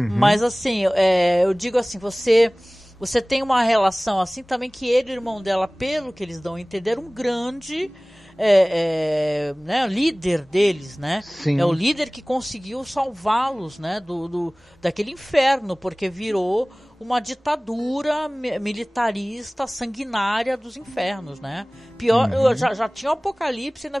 Mas assim, é, eu digo assim, você você tem uma relação assim também que ele e o irmão dela, pelo que eles dão a entender, um grande é, é, né, líder deles, né? Sim. É o líder que conseguiu salvá-los, né, do, do- daquele inferno, porque virou uma ditadura mi- militarista sanguinária dos infernos, né? Pior, Uhum. já, já tinha o apocalipse, ainda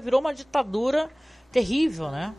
virou uma ditadura terrível, né?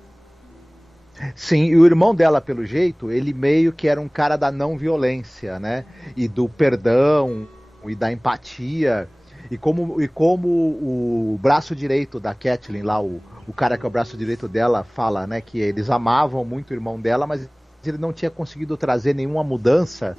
Sim, e o irmão dela, pelo jeito, ele meio que era um cara da não violência, né? E do perdão e da empatia. E como, e como o braço direito da Kathleen, lá, o, o cara que é o braço direito dela, fala, né? Que eles amavam muito o irmão dela, mas ele não tinha conseguido trazer nenhuma mudança.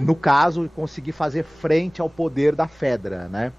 No caso, conseguir fazer frente ao poder da Fedra, né?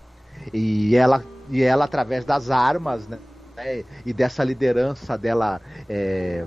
E ela, e ela através das armas, né? né, E dessa liderança dela é,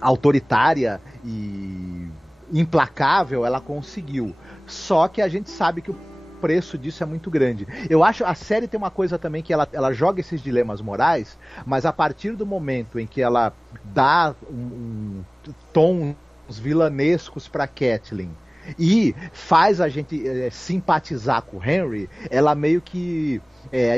autoritária e implacável, ela conseguiu. Só que a gente sabe que o preço disso é muito grande. Eu acho a série tem uma coisa também que ela, ela joga esses dilemas morais, mas a partir do momento em que ela dá um, um tons vilanescos para Kathleen e faz a gente eh, simpatizar com o Henry, ela meio que eh,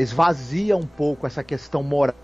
esvazia um pouco essa questão moral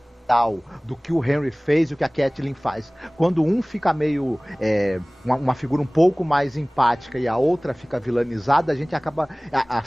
do que o Henry fez e o que a Kathleen faz. Quando um fica meio é, uma, uma figura um pouco mais empática e a outra fica vilanizada, a gente acaba a, a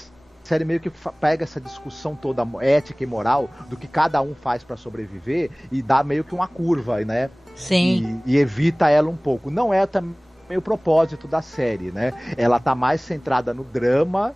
série meio que pega essa discussão toda ética e moral do que cada um faz para sobreviver e dá meio que uma curva, né? Sim. E, e evita ela um pouco. Não é também o propósito da série, né? Ela tá mais centrada no drama,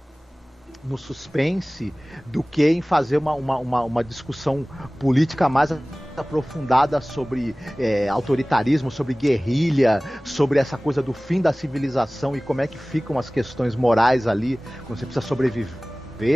no suspense, do que em fazer uma, uma, uma, uma discussão política mais aprofundada sobre é, autoritarismo, sobre guerrilha, sobre essa coisa do fim da civilização e como é que ficam as questões morais ali, quando você precisa sobreviver,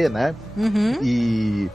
né? Uhum. E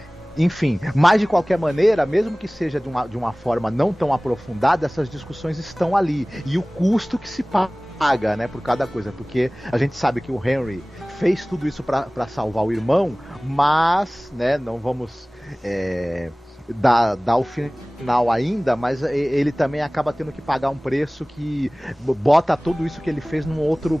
enfim, mas de qualquer maneira, mesmo que seja de uma, de uma forma não tão aprofundada, essas discussões estão ali. E o custo que se paga, né, por cada coisa. Porque a gente sabe que o Henry fez tudo isso para salvar o irmão, mas, né, não vamos. É, dar, dar o final ainda, mas ele também acaba tendo que pagar um preço que bota tudo isso que ele fez num outro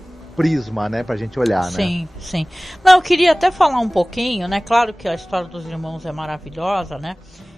prisma, né, pra gente olhar, né? Sim, sim. Não, eu queria até falar um pouquinho, né? Claro que a história dos irmãos é maravilhosa, né?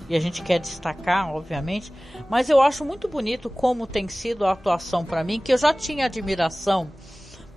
E a gente quer destacar, obviamente, mas eu acho muito bonito como tem sido a atuação pra mim, que eu já tinha admiração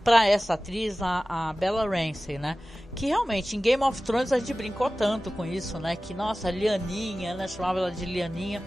pra essa atriz, a, a Bella Ramsey, né? Que realmente em Game of Thrones a gente brincou tanto com isso, né? Que nossa, Lianinha, né? Chamava ela de Lianinha.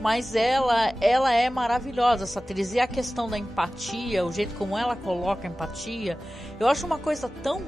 Mas ela, ela é maravilhosa, essa atriz. E a questão da empatia, o jeito como ela coloca a empatia, eu acho uma coisa tão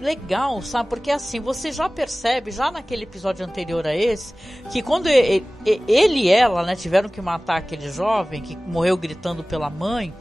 legal, sabe? Porque assim, você já percebe, já naquele episódio anterior a esse, que quando ele, ele e ela, né, tiveram que matar aquele jovem que morreu gritando pela mãe,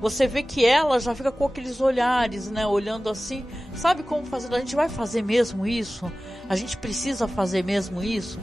você vê que ela já fica com aqueles olhares, né? Olhando assim, sabe como fazer? A gente vai fazer mesmo isso? A gente precisa fazer mesmo isso?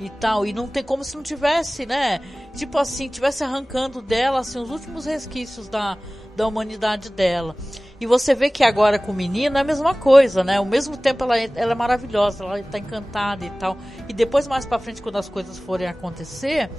E tal. E não tem como se não tivesse, né? Tipo assim, tivesse arrancando dela assim, os últimos resquícios da, da humanidade dela. E você vê que agora com o menino é a mesma coisa, né? Ao mesmo tempo ela, é, ela é maravilhosa, ela está encantada e tal. E depois mais para frente quando as coisas forem acontecer,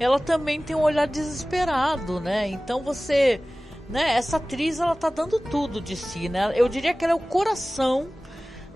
ela também tem um olhar desesperado, né? Então você, né, essa atriz ela tá dando tudo de si, né? Eu diria que ela é o coração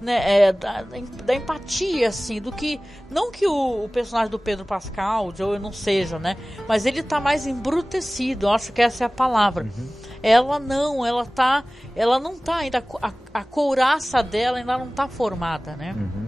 né, é, da, da, empatia, assim, do que. Não que o, o, personagem do Pedro Pascal, o Joe, não seja, né? Mas ele tá mais embrutecido, eu acho que essa é a palavra. Uhum. Ela não, ela tá. Ela não tá ainda. A, a couraça dela ainda não tá formada, né? Uhum.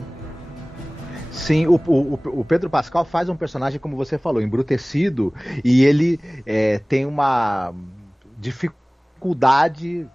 Sim, o, o, o, Pedro Pascal faz um personagem, como você falou, embrutecido, e ele é, tem uma dificuldade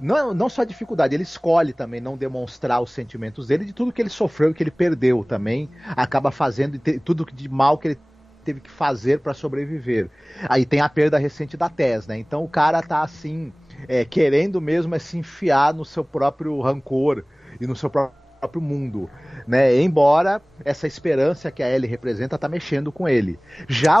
não, não só a dificuldade, ele escolhe também não demonstrar os sentimentos dele de tudo que ele sofreu e que ele perdeu também. Acaba fazendo tudo de mal que ele teve que fazer para sobreviver. Aí tem a perda recente da Tess, né? Então o cara tá assim, é, querendo mesmo é se enfiar no seu próprio rancor e no seu próprio mundo, né? Embora essa esperança que a Ellie representa tá mexendo com ele. Já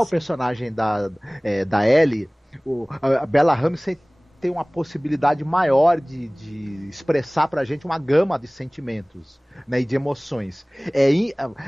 o personagem da, é, da Ellie, o, a Bella Ramsey tem uma possibilidade maior de, de expressar pra gente uma gama de sentimentos né, e de emoções. É,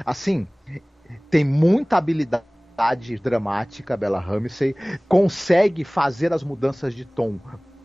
assim, tem muita habilidade dramática, Bella Ramsey, consegue fazer as mudanças de tom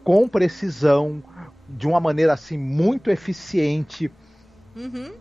com precisão, de uma maneira assim muito eficiente. Uhum.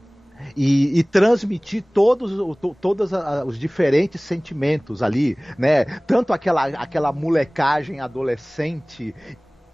E, e, transmitir todos, todos os diferentes sentimentos ali, né? Tanto aquela, aquela molecagem adolescente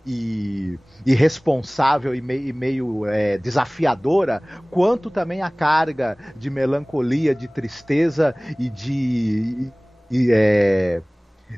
e, e responsável e meio, e meio é, desafiadora, quanto também a carga de melancolia, de tristeza e de e, é,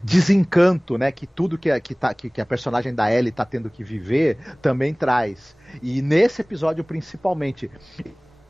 desencanto, né? Que tudo que, que, tá, que, que a personagem da Ellie está tendo que viver também traz. E nesse episódio, principalmente,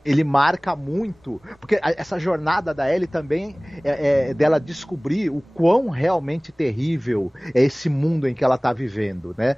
ele marca muito, porque essa jornada da Ellie também é, é, dela descobrir o quão realmente terrível é esse mundo em que ela está vivendo, né?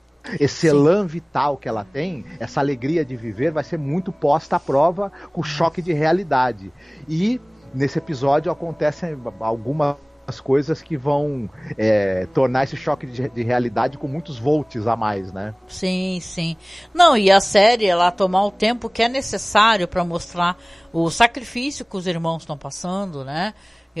Esse elan vital que ela tem, essa alegria de viver, vai ser muito posta à prova com o choque de realidade. E nesse episódio acontecem algumas coisas que vão é, tornar esse choque de, de, realidade com muitos volts a mais, né? Sim, sim. Não, e a série, ela tomar o tempo que é necessário para mostrar o sacrifício que os irmãos estão passando, né? E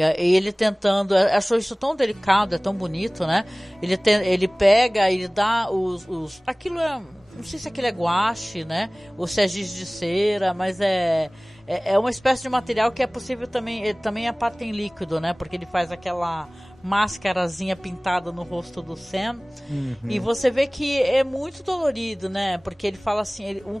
ele tentando, achou isso tão delicado, é tão bonito, né? Ele, ele pega, ele dá os, os. Aquilo é. Não sei se aquilo é guache, né? Ou se é giz de cera, mas é, é, é uma espécie de material que é possível também. Também é parte em líquido, né? Porque ele faz aquela máscarazinha pintada no rosto do Sam. Uhum. E você vê que é muito dolorido, né? Porque ele fala assim, um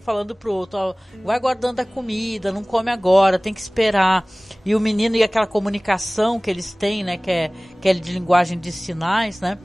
falando pro outro, ó, vai guardando a comida, não come agora, tem que esperar. E o menino e aquela comunicação que eles têm, né? Que é, que é de linguagem de sinais, né?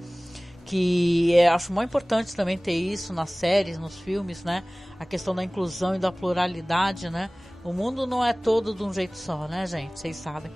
Que é, acho muito importante também ter isso nas séries, nos filmes, né? A questão da inclusão e da pluralidade, né? O mundo não é todo de um jeito só, né, gente? Vocês sabem.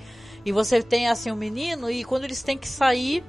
E você tem assim um menino e quando eles têm que sair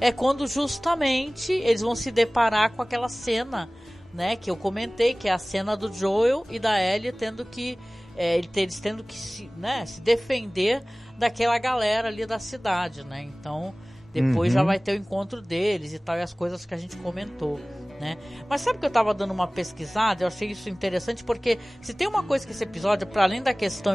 é quando justamente eles vão se deparar com aquela cena, né, que eu comentei, que é a cena do Joel e da Ellie tendo que é, eles tendo que se, né, se defender daquela galera ali da cidade, né? Então, depois uhum. já vai ter o encontro deles e tal, e as coisas que a gente comentou. Né? Mas sabe que eu estava dando uma pesquisada? Eu achei isso interessante porque se tem uma coisa que esse episódio, para além da questão,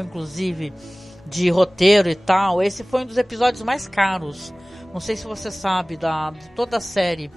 inclusive, de roteiro e tal, esse foi um dos episódios mais caros. Não sei se você sabe da de toda a série.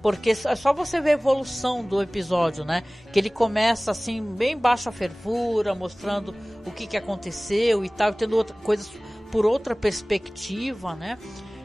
Porque é só você ver a evolução do episódio, né? Que ele começa assim, bem baixa fervura, mostrando o que, que aconteceu e tal, tendo outra, coisas por outra perspectiva, né?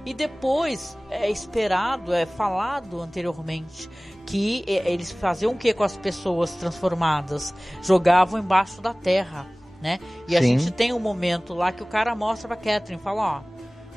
E depois é esperado, é falado anteriormente que é, eles faziam o que com as pessoas transformadas? Jogavam embaixo da terra né? E Sim. a gente tem um momento lá que o cara mostra pra Catherine, fala, ó,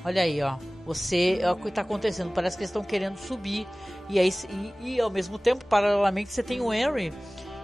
olha aí, ó, você, é o que tá acontecendo, parece que eles estão querendo subir. E aí, e, e, ao mesmo tempo, paralelamente, você tem o Henry,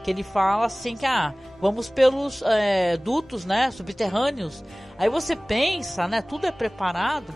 que ele fala assim que, ah, vamos pelos é, dutos, né, subterrâneos. Aí você pensa, né, tudo é preparado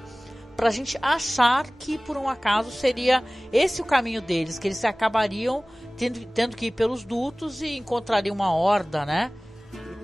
pra gente achar que, por um acaso, seria esse o caminho deles, que eles acabariam tendo, tendo que ir pelos dutos e encontrariam uma horda, né?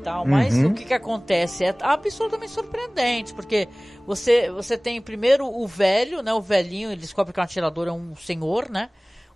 Tal. Mas uhum. o que, que acontece? É absolutamente surpreendente, porque você, você tem primeiro o velho, né? O velhinho, ele descobre que o atirador é um senhor, né?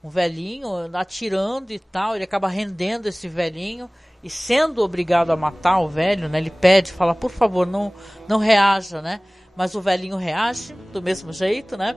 Um velhinho atirando e tal, ele acaba rendendo esse velhinho e sendo obrigado a matar o velho, né? Ele pede, fala, por favor, não, não reaja, né? Mas o velhinho reage do mesmo jeito, né?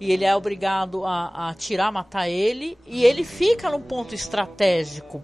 E ele é obrigado a, a atirar, matar ele, e ele fica num ponto estratégico.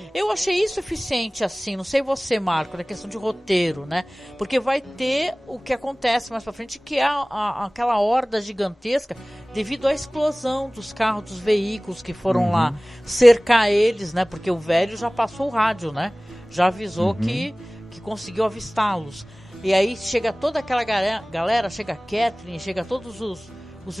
Eu achei isso eficiente, assim, não sei você, Marco, na questão de roteiro, né? Porque vai ter o que acontece mais pra frente, que é a, a, aquela horda gigantesca, devido à explosão dos carros, dos veículos que foram uhum. lá cercar eles, né? Porque o velho já passou o rádio, né? Já avisou uhum. que, que conseguiu avistá-los. E aí chega toda aquela galera, chega a Catherine, chega todos os os,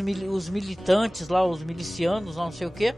mil, os militantes lá, os milicianos lá, não sei o que.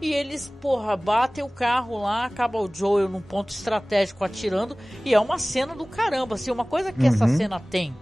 E eles, porra, batem o carro lá, acaba o Joel num ponto estratégico atirando. E é uma cena do caramba. Assim, uma coisa que uhum. essa cena tem,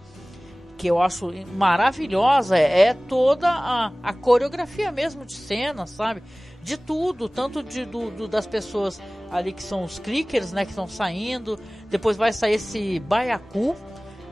que eu acho maravilhosa, é, é toda a, a coreografia mesmo de cena, sabe? De tudo, tanto de, do, do, das pessoas ali que são os clickers, né, que estão saindo. Depois vai sair esse Baiacu,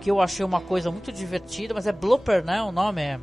que eu achei uma coisa muito divertida, mas é blooper, né? O nome é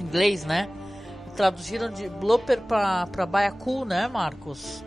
inglês, né? Traduziram de blooper para baiacu, né, Marcos?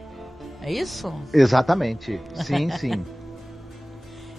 É isso? Exatamente. Sim, sim.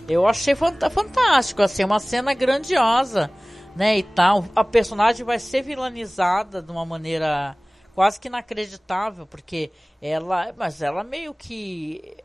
Eu achei fantástico, assim, uma cena grandiosa, né, e tal. A personagem vai ser vilanizada de uma maneira quase que inacreditável, porque ela, mas ela meio que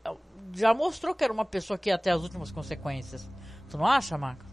já mostrou que era uma pessoa que ia até as últimas consequências. Tu não acha, Marcos?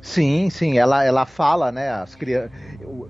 Sim, sim, ela, ela fala, né? As crianças, o,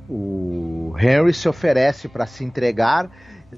o Henry se oferece para se entregar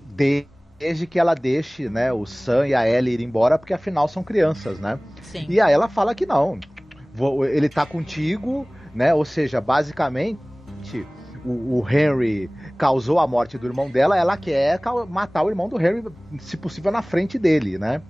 desde que ela deixe, né, o Sam e a Ellie ir embora, porque afinal são crianças, né? Sim. E aí ela fala que não, ele tá contigo, né? Ou seja, basicamente o, o Henry causou a morte do irmão dela, ela quer matar o irmão do Henry, se possível, na frente dele, né?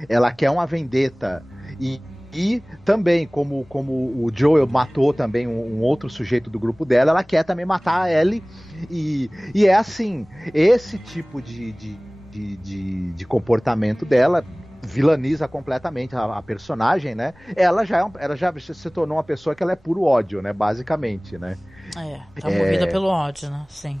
Ela quer uma vendetta e e também, como, como o Joel matou também um, um, outro sujeito do grupo dela, ela quer também matar a Ellie. E, e é assim, esse tipo de, de, de, de, de comportamento dela vilaniza completamente a, a, personagem, né? Ela já, é ela já se tornou uma pessoa que ela é puro ódio, né? Basicamente, né? É, tá movida é... pelo ódio, né? Sim.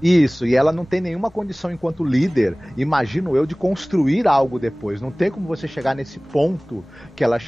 Isso, e ela não tem nenhuma condição enquanto líder, imagino eu, de construir algo depois. Não tem como você chegar nesse ponto que ela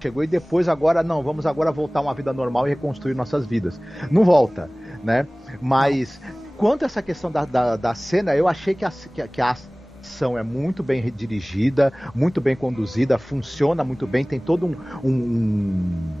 chegou e depois agora não, vamos agora voltar a uma vida normal e reconstruir nossas vidas. Não volta, né? Mas quanto a essa questão da, da, da cena, eu achei que a, que, que a ação é muito bem dirigida, muito bem conduzida, funciona muito bem, tem todo um, um, um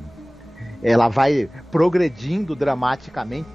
ela vai progredindo dramaticamente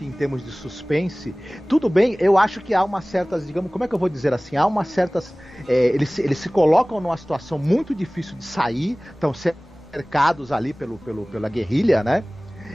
em termos de suspense, tudo bem, eu acho que há umas certas, digamos, como é que eu vou dizer assim, há umas certas, é, eles, eles se colocam numa situação muito difícil de sair, estão cercados ali pelo, pelo, pela guerrilha, né?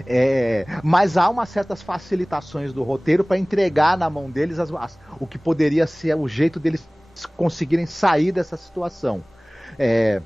É, mas há umas certas facilitações do roteiro para entregar na mão deles as, as, o que poderia ser o jeito deles conseguirem sair dessa situação. É,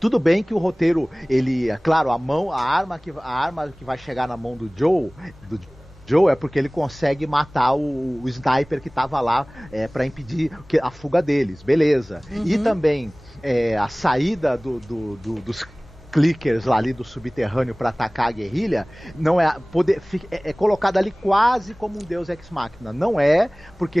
tudo bem que o roteiro, ele, é claro, a mão, a arma que a arma que vai chegar na mão do Joe, do Joe é porque ele consegue matar o, o sniper que estava lá é, para impedir a fuga deles, beleza? Uhum. E também é, a saída do, do, do, dos clickers lá ali do subterrâneo para atacar a guerrilha, não é, poder, é, é colocado ali quase como um deus ex machina. Não é, porque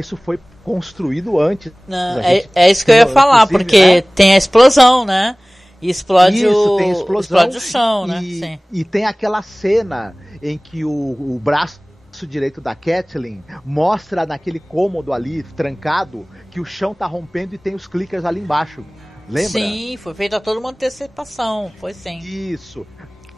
isso foi construído antes. Não, é, é isso que eu ia falar, porque né? tem a explosão, né? E explode, isso, o, tem explosão, explode o chão, né? e, né? E tem aquela cena em que o, o braço direito da Kathleen mostra naquele cômodo ali, trancado, que o chão tá rompendo e tem os clickers ali embaixo. Lembra? Sim, foi feita toda uma antecipação, foi sim. Isso.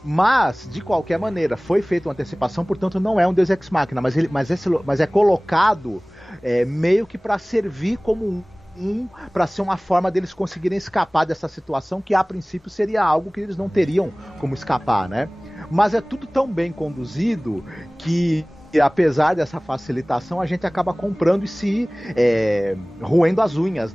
Mas, de qualquer maneira, foi feita uma antecipação, portanto não é um Deus Ex Machina, mas, ele, mas, esse, mas é colocado é, meio que para servir como um, um para ser uma forma deles conseguirem escapar dessa situação que a princípio seria algo que eles não teriam como escapar, né? Mas é tudo tão bem conduzido que apesar dessa facilitação a gente acaba comprando e se é, roendo as unhas,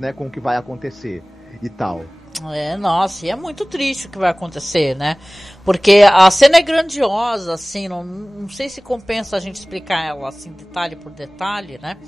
né, com o que vai acontecer e tal. É, nossa, e é muito triste o que vai acontecer, né? Porque a cena é grandiosa, assim, não, não sei se compensa a gente explicar ela assim, detalhe por detalhe, né?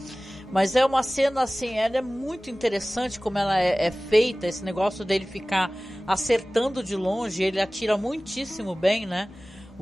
Mas é uma cena assim, ela é muito interessante como ela é, é feita, esse negócio dele ficar acertando de longe, ele atira muitíssimo bem, né?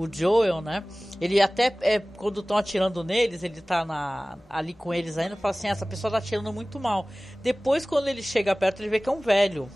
O Joel, né? Ele até, é, quando estão atirando neles, ele tá na, ali com eles ainda, fala assim, essa pessoa tá atirando muito mal. Depois, quando ele chega perto, ele vê que é um velho,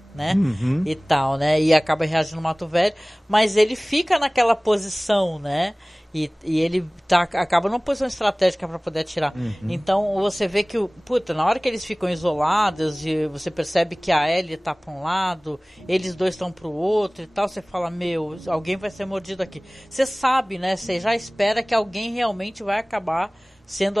né? Uhum. E tal, né? E acaba reagindo mato velho, mas ele fica naquela posição, né? E, e ele tá, acaba numa posição estratégica para poder atirar. Uhum. Então você vê que, puta, na hora que eles ficam isolados e você percebe que a Ellie tá para um lado, eles dois estão para o outro e tal, você fala, meu, alguém vai ser mordido aqui. Você sabe, né? Você já espera que alguém realmente vai acabar sendo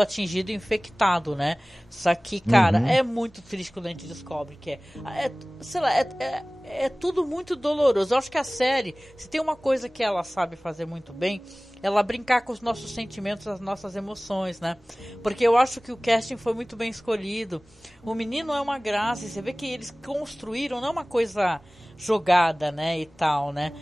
atingido e infectado, né? Só que, cara, Uhum. é muito triste quando a gente descobre que é. é sei lá, é, é, é tudo muito doloroso. Eu acho que a série, se tem uma coisa que ela sabe fazer muito bem, ela brincar com os nossos sentimentos, as nossas emoções, né? Porque eu acho que o casting foi muito bem escolhido. O menino é uma graça, você vê que eles construíram, não é uma coisa jogada, né, e tal, né?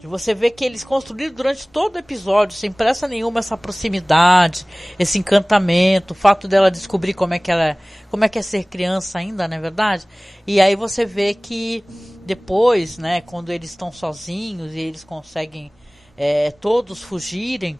De você ver que eles construíram durante todo o episódio, sem pressa nenhuma, essa proximidade, esse encantamento, o fato dela descobrir como é que ela, como é que é ser criança ainda, não é verdade? E aí você vê que depois, né, quando eles estão sozinhos e eles conseguem é, todos fugirem,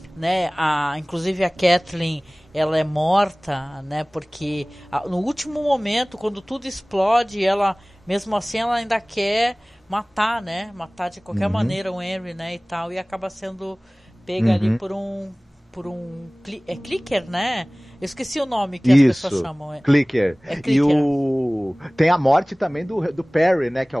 né, a, inclusive a Kathleen, ela é morta, né, porque a, no último momento, quando tudo explode, ela, mesmo assim, ela ainda quer matar, né, matar de qualquer Uhum. maneira o Henry, né, e tal, e acaba sendo pega ali Uhum. por um, por um, é clicker, né, eu esqueci o nome que as pessoas Isso, chamam, é. Clicker. É E Clicker. o. Tem a morte também do, do Perry, né? Que é o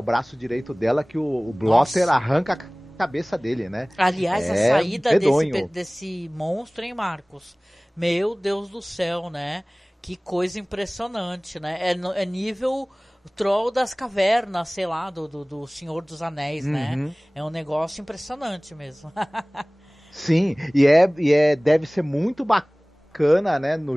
braço direito dela, que o, o Blotter arranca cabeça dele, né? Aliás, a É saída desse, desse monstro, hein, Marcos? Meu Deus do céu, né? Que coisa impressionante, né? É, é nível troll das cavernas, sei lá, do, do, do Senhor dos Anéis, né? Uhum. É um negócio impressionante mesmo. Sim, e é, e é deve ser muito bacana, né, no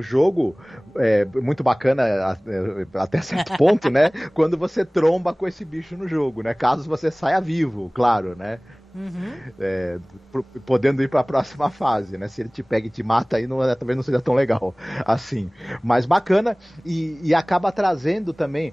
jogo, é, muito bacana a- é, até certo ponto, né, quando você tromba com esse bicho no jogo, né, caso você saia vivo, claro, né, Uhum. é, podendo ir para a próxima fase, né? Se ele te pega e te mata, aí não, é- talvez não seja tão legal assim. Mas bacana e, e acaba trazendo também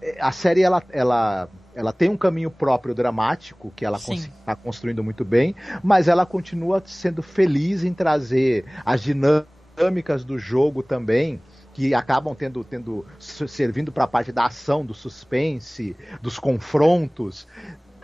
é, a série ela, ela ela tem um caminho próprio dramático que ela está construindo muito bem, mas ela continua sendo feliz em trazer as dinâmicas do jogo também que acabam tendo, tendo servindo para a parte da ação, do suspense, dos confrontos,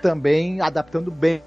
também adaptando bem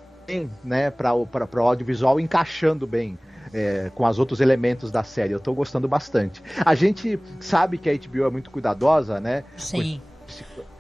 né, para o audiovisual, encaixando bem é, com os outros elementos da série. Eu estou gostando bastante. A gente sabe que a HBO é muito cuidadosa, né? Sim.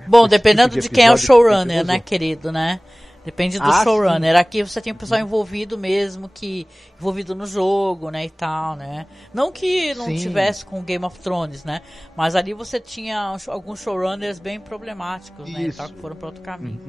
Bom, esse dependendo tipo de quem é o showrunner, né, querido, né? Depende do Ah, showrunner. Aqui você tem o pessoal envolvido mesmo, que envolvido no jogo, né, e tal, né? Não que não Sim. tivesse com Game of Thrones, né? Mas ali você tinha uns- alguns showrunners bem problemáticos, né, e tal, que foram para outro caminho.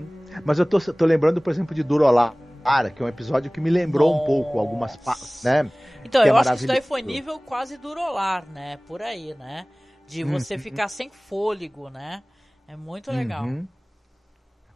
Mas eu tô, tô lembrando, por exemplo, de Durolar, que é um episódio que me lembrou um pouco algumas pa- né? Então, Que é eu acho que isso daí foi nível quase durolar, né? Por aí, né? De você Uhum. ficar sem fôlego, né? É muito legal. Uhum.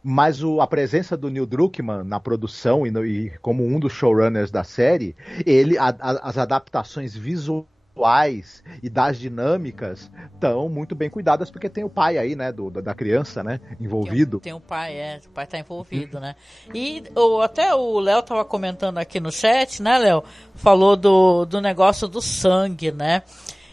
Mas o- a presença do Neil Druckmann na produção e, no- e como um dos showrunners da série, ele a- a- as adaptações visuais e das dinâmicas estão muito bem cuidadas porque tem o pai aí, né, do, da- criança, né, envolvido. Tem o pai, é, o pai tá envolvido, né? E o, até o Léo tava comentando aqui no chat, né, Léo? Falou do, do negócio do sangue, né?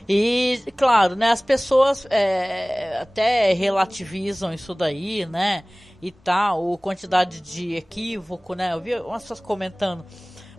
E, claro, né, as pessoas é, até relativizam isso daí, né? E tal, a quantidade de equívoco, né? Eu vi umas pessoas comentando.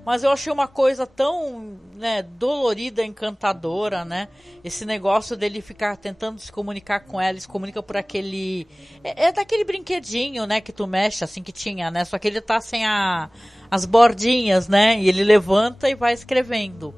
Mas eu achei uma coisa tão né, dolorida, encantadora, né? Esse negócio dele ficar tentando se comunicar com ela, se comunica por aquele. É, é daquele brinquedinho, né? Que tu mexe, assim, que tinha, né? Só que ele tá sem a, as bordinhas, né? E ele levanta e vai escrevendo.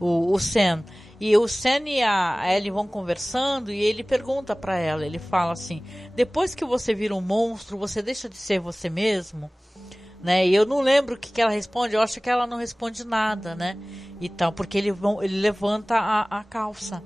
O, o Sam. E o Sam e a Ellie vão conversando e ele pergunta pra ela, ele fala assim: depois que você vira um monstro, você deixa de ser você mesmo? Né? E eu não lembro o que, que ela responde, eu acho que ela não responde nada, né? E tal, porque ele, ele levanta a, a calça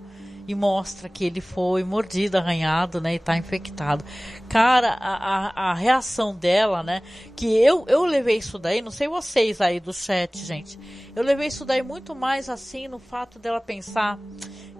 e mostra que ele foi mordido, arranhado, né? E tá infectado. Cara, a, a, a reação dela, né? Que eu, eu levei isso daí, não sei vocês aí do chat, gente. Eu levei isso daí muito mais assim no fato dela pensar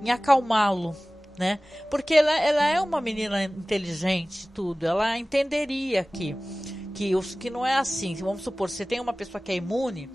em acalmá-lo, né? Porque ela, ela é uma menina inteligente, tudo. Ela entenderia que que os que não é assim. Vamos supor, você tem uma pessoa que é imune,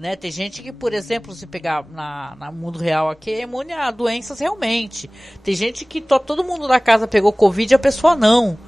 né? Tem gente que, por exemplo, se pegar na, no mundo real aqui, é imune a doenças realmente. Tem gente que to, todo mundo da casa pegou Covid e a pessoa não.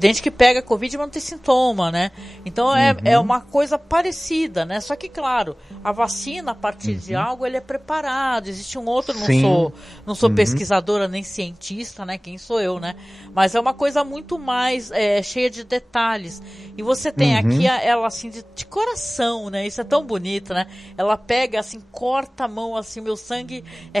Tem gente que pega Covid e não tem sintoma, né? Então é, uhum. é uma coisa parecida, né? Só que, claro, a vacina, a partir uhum. de algo, ele é preparado. Existe um outro, não Sim. sou, não sou uhum. pesquisadora nem cientista, né? Quem sou eu, né? Mas é uma coisa muito mais é, cheia de detalhes. E você tem uhum. aqui a, ela, assim, de, de, coração, né? Isso é tão bonito, né? Ela pega, assim, corta a mão, assim, meu sangue é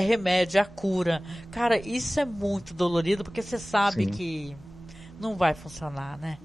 remédio, é a cura. Cara, isso é muito dolorido, porque você sabe Sim. que não vai funcionar, né?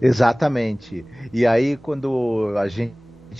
Exatamente. E aí quando a gente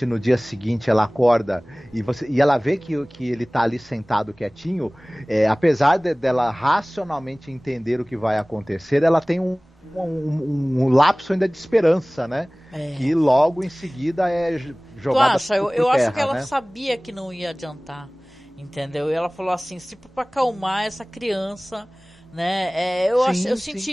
no dia seguinte ela acorda e, você, e ela vê que, que ele está ali sentado quietinho, é, apesar de, dela racionalmente entender o que vai acontecer, ela tem um, um, um lapso ainda de esperança, né? É. Que logo em seguida é jogada. Tu acha? Eu, eu terra, acho que ela né? sabia que não ia adiantar, entendeu? E ela falou assim, tipo para acalmar essa criança né? É, eu, sim, eu sim. senti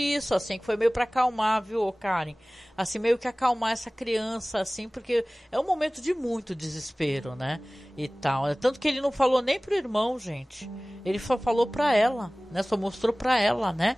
isso, assim, que foi meio para acalmar, viu, Karen? Assim, meio que acalmar essa criança, assim, porque é um momento de muito desespero, né? E tal. Tanto que ele não falou nem pro irmão, gente. Ele só falou pra ela, né? Só mostrou pra ela, né?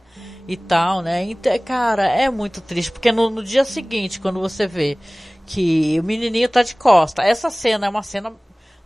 E tal, né? Então, cara, é muito triste, porque no, no dia seguinte, quando você vê que o menininho tá de costa, essa cena é uma cena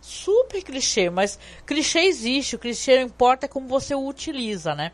super clichê, mas clichê existe, o clichê importa é como você o utiliza, né?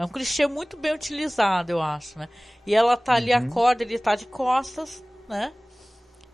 É um clichê muito bem utilizado, eu acho, né? E ela tá ali, uhum. acorda, ele tá de costas, né?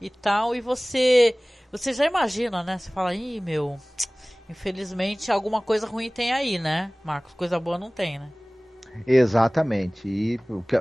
E tal, e você. Você já imagina, né? Você fala, ih, meu. Infelizmente, alguma coisa ruim tem aí, né, Marcos? Coisa boa não tem, né? Exatamente. E,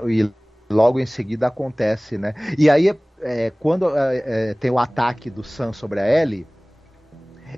e logo em seguida acontece, né? E aí, é, quando é, é, tem o ataque do Sam sobre a Ellie,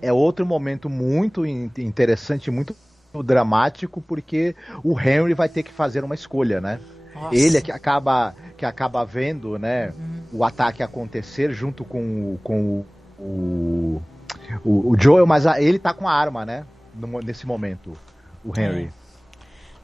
é outro momento muito interessante, muito dramático porque o Henry vai ter que fazer uma escolha, né? Nossa. Ele é que acaba que acaba vendo, né, uhum. o ataque acontecer junto com, com o, o, o Joel, mas a, ele tá com a arma, né, no, nesse momento, o Henry. É.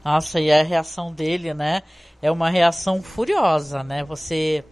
Nossa, e a reação dele, né, é uma reação furiosa, né? Você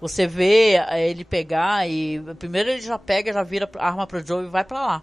você vê ele pegar e primeiro ele já pega, já vira a arma pro Joel e vai para lá.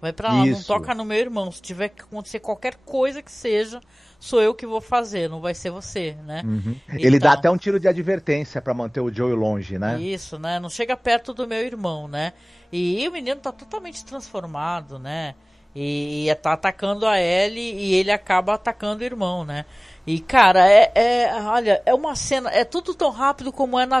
Vai pra lá, Isso. não toca no meu irmão. Se tiver que acontecer qualquer coisa que seja, sou eu que vou fazer, não vai ser você, né? Uhum. Ele dá até um tiro de advertência para manter o Joey longe, né? Isso, né? Não chega perto do meu irmão, né? E, e o menino tá totalmente transformado, né? E, e tá atacando a Ellie e ele acaba atacando o irmão, né? E, cara, é, é, olha, é uma cena, é tudo tão rápido como é na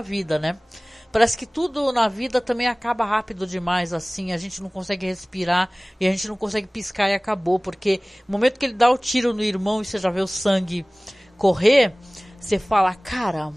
vida, né? Parece que tudo na vida também acaba rápido demais, assim. A gente não consegue respirar e a gente não consegue piscar e acabou. Porque no momento que ele dá o tiro no irmão e você já vê o sangue correr, você fala, cara,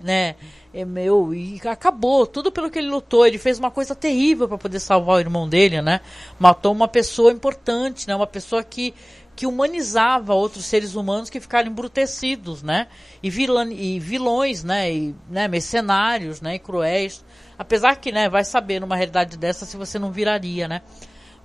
né? É meu, e acabou, tudo pelo que ele lutou. Ele fez uma coisa terrível para poder salvar o irmão dele, né? Matou uma pessoa importante, né? Uma pessoa que que humanizava outros seres humanos que ficaram embrutecidos, né? E, e vilões, né? E né? mercenários, né? E cruéis. Apesar que, né? Vai saber numa realidade dessa se você não viraria, né?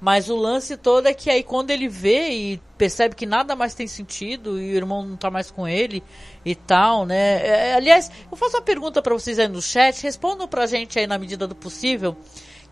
Mas o lance todo é que aí quando ele vê e percebe que nada mais tem sentido e o irmão não tá mais com ele e tal, né? É, aliás, eu faço uma pergunta para vocês aí no chat, respondam pra gente aí na medida do possível,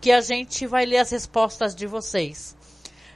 que a gente vai ler as respostas de vocês.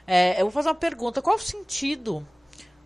É, eu vou fazer uma pergunta: qual o sentido,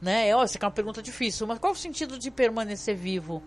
né? Essa é uma pergunta difícil, mas qual o sentido de permanecer vivo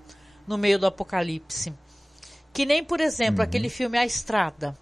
no meio do apocalipse? Que nem, por exemplo, uhum. aquele filme A Estrada.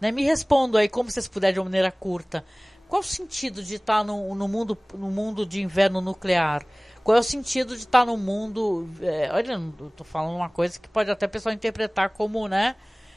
Né? Me respondam aí, como vocês puderem de uma maneira curta. Qual o sentido de estar no, no, mundo, no mundo de inverno nuclear? Qual é o sentido de estar no mundo. É, olha, eu tô falando uma coisa que pode até a pessoa interpretar como, né?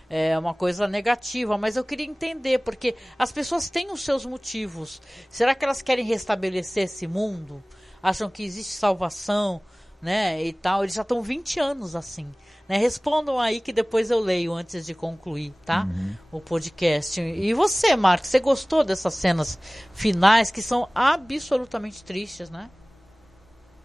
É uma coisa negativa, mas eu queria entender, porque as pessoas têm os seus motivos. Será que elas querem restabelecer esse mundo? Acham que existe salvação, né? E tal. Eles já estão 20 anos assim. Né? Respondam aí que depois eu leio antes de concluir, tá? Uhum. O podcast. E você, Marcos, você gostou dessas cenas finais que são absolutamente tristes, né?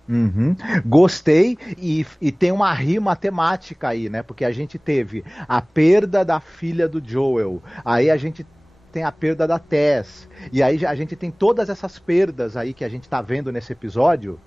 Uhum. Gostei e, e tem uma rima temática aí, né? Porque a gente teve a perda da filha do Joel, aí a gente tem a perda da Tess. E aí a gente tem todas essas perdas aí que a gente está vendo nesse episódio.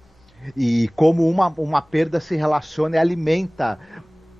E como uma, uma perda se relaciona e alimenta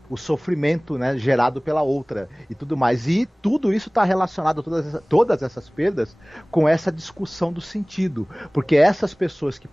o sofrimento né, gerado pela outra e tudo mais. E tudo isso está relacionado, todas, todas essas perdas, com essa discussão do sentido. Porque essas pessoas que,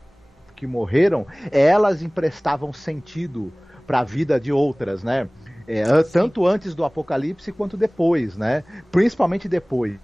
que morreram, elas emprestavam sentido para a vida de outras, né? É, tanto antes do apocalipse quanto depois, né? Principalmente depois.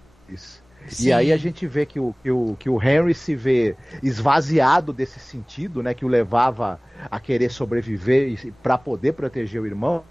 Sim. E aí a gente vê que o, que, o, que o Henry se vê esvaziado desse sentido, né? Que o levava a querer sobreviver para poder proteger o irmão.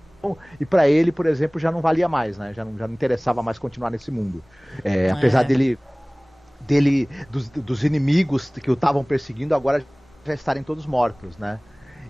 E para ele, por exemplo, já não valia mais, né? Já não, já não interessava mais continuar nesse mundo. É, é. Apesar dele, dele dos, dos inimigos que o estavam perseguindo, agora já estarem todos mortos, né?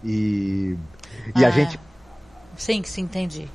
E, e a é. gente Sim, sim, entendi.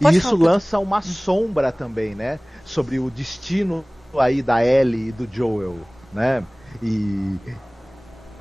Pode e isso falar, lança uma sombra também, né? Sobre o destino aí da Ellie e do Joel, né? E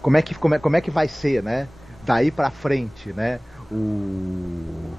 como é que, como é, como é que vai ser, né? Daí pra frente, né? O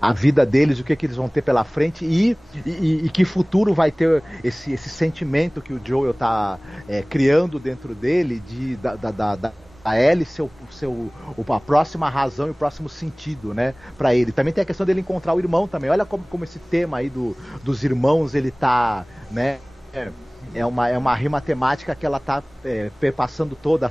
a vida deles, o que, que eles vão ter pela frente e, e, e, que futuro vai ter esse, esse sentimento que o Joel está é, criando dentro dele de, da, da, da, a Ellie seu, seu, a próxima razão e o próximo sentido, né, para ele. Também tem a questão dele encontrar o irmão também. Olha como, como esse tema aí do, dos irmãos ele tá, né, é, é uma, é uma rima temática que ela tá é, perpassando toda a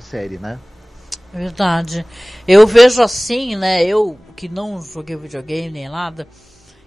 série, né. Verdade. Eu vejo assim, né, eu que não joguei videogame nem nada,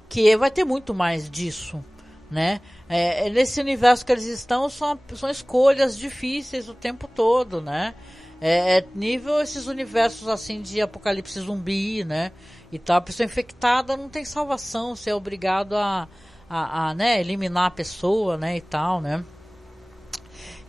que vai ter muito mais disso, né? É, nesse universo que eles estão são, são escolhas difíceis o tempo todo, né? É, é, nível esses universos assim de apocalipse zumbi, né? E tal. A pessoa infectada não tem salvação, você é obrigado a, a, a né, eliminar a pessoa, né? E tal, né?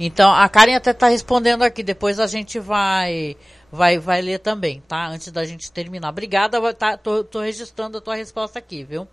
Então, a Karen até tá respondendo aqui, depois a gente vai vai vai ler também, tá? Antes da gente terminar. Obrigada, tá, tô, tô registrando a tua resposta aqui, viu?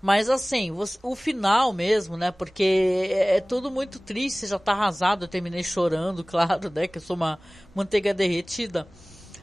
Mas assim, o final mesmo, né? Porque é, é tudo muito triste, já tá arrasado, eu terminei chorando, claro, né? Que eu sou uma manteiga derretida.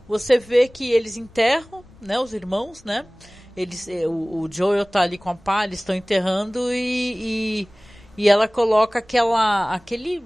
Você vê que eles enterram, né? Os irmãos, né? Eles, é, o, o Joel tá ali com a pá, eles estão enterrando e, e, e ela coloca aquela, aquele,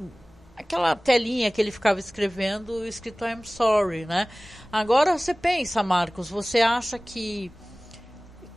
aquela telinha que ele ficava escrevendo, escrito I'm sorry, né? Agora você pensa, Marcos, você acha que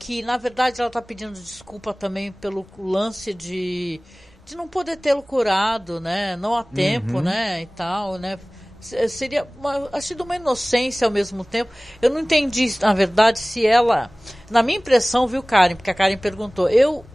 que na verdade ela está pedindo desculpa também pelo lance de, de não poder tê-lo curado, né? Não há tempo, uhum. né? E tal, né? Seria uma, acho de uma inocência ao mesmo tempo. Eu não entendi, na verdade, se ela. Na minha impressão, viu, Karen? Porque a Karen perguntou. Eu,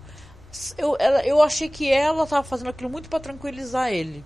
eu, ela, eu achei que ela estava fazendo aquilo muito para tranquilizar ele.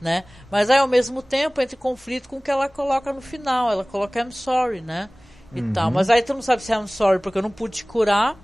Né? Mas aí, ao mesmo tempo, entre conflito com o que ela coloca no final. Ela coloca I'm sorry, né? E uhum. tal. Mas aí tu não sabe se é I'm sorry porque eu não pude te curar,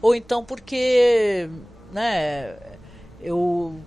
ou então porque, né, eu,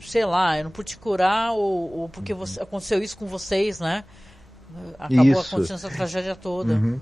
sei lá, eu não pude te curar, ou, ou porque uhum. você, aconteceu isso com vocês, né? Acabou isso. acontecendo essa tragédia toda. Uhum.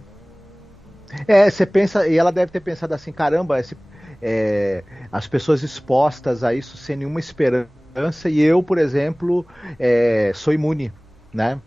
É, você pensa, e ela deve ter pensado assim, caramba, esse, é, as pessoas expostas a isso sem nenhuma esperança, e eu, por exemplo, é, sou imune, né?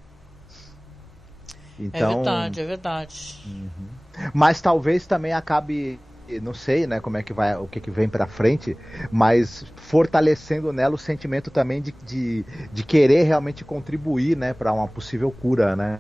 Então, é verdade, é verdade. Uhum. Mas talvez também acabe, não sei, né, como é que vai, o que, que vem para frente, mas fortalecendo nela o sentimento também de, de, de querer realmente contribuir, né, para uma possível cura, né?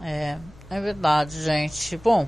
É, é verdade, gente. Bom,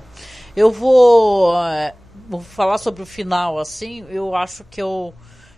eu vou, é, vou falar sobre o final, assim. Eu acho que eu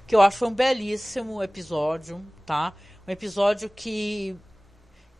que eu acho um belíssimo episódio, tá? Um episódio que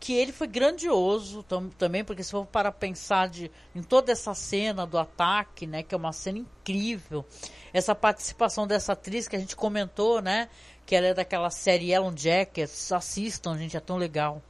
que ele foi grandioso tam, também, porque se for para pensar de, em toda essa cena do ataque, né, que é uma cena incrível, essa participação dessa atriz que a gente comentou, né, que ela é daquela série Ellen Jackets, assistam, gente, é tão legal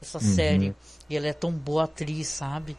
essa uhum. série, e ela é tão boa atriz, sabe?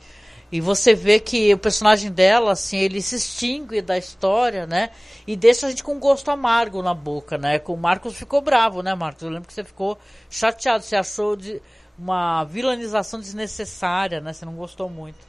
E você vê que o personagem dela, assim, ele se extingue da história, né? E deixa a gente com um gosto amargo na boca, né? O Marcos ficou bravo, né, Marcos? Eu lembro que você ficou chateado, você achou de uma vilanização desnecessária, né? Você não gostou muito.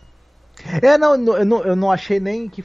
É, não, eu não, eu não achei nem que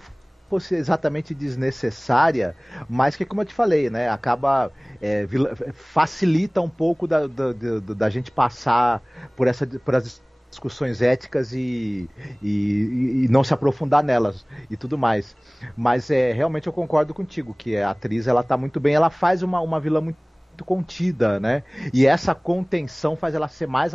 fosse exatamente desnecessária, mas que, como eu te falei, né, acaba é, facilita um pouco da, da, da, da, gente passar por, essa, por as discussões éticas e, e, e, não se aprofundar nelas e tudo mais. Mas é realmente eu concordo contigo que a atriz ela tá muito bem, ela faz uma, uma vilã muito contida, né? E essa contenção faz ela ser mais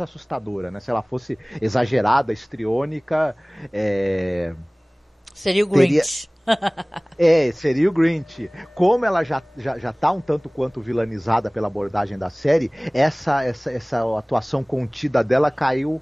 assustadora, né? Se ela fosse exagerada, estriônica, é... seria o Grinch. é, seria o Grinch. Como ela já, já, já tá um tanto quanto vilanizada pela abordagem da série, essa, essa, essa atuação contida dela caiu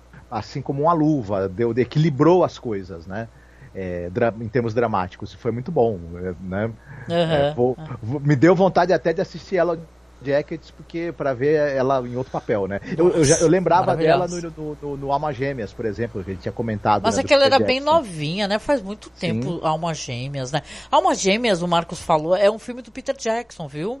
assim como uma luva, deu, equilibrou as coisas, né? É, em termos dramáticos, foi muito bom, né? Uhum. É, vou, vou, me deu vontade até de assistir ela Jackets porque para ver ela em outro papel, né? Eu, eu, já, eu lembrava dela no, no, no, no, Alma Gêmeas, por exemplo, que a gente tinha comentado. Mas né, é que ela era Jackson. bem novinha, né? Faz muito tempo Sim. Alma Gêmeas, né? Alma Gêmeas, o Marcos falou, é um filme do Peter Jackson, viu?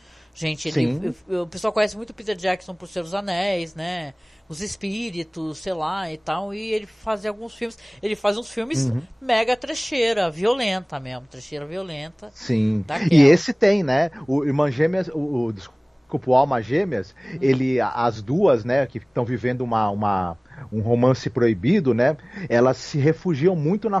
Gente, ele, o pessoal conhece muito o Peter Jackson por Ser os Anéis, né? Os Espíritos, sei lá, e tal. E ele fazia alguns filmes. Ele faz uns filmes uhum. mega trecheira, violenta mesmo. Trecheira violenta. Sim. Daquela. E esse tem, né? O Irmã Gêmeas, o, o desculpa, o Alma Gêmeas, ele, as duas, né, que estão vivendo uma, uma, um romance proibido, né, elas se refugiam muito na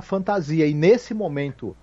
fantasia. E nesse momento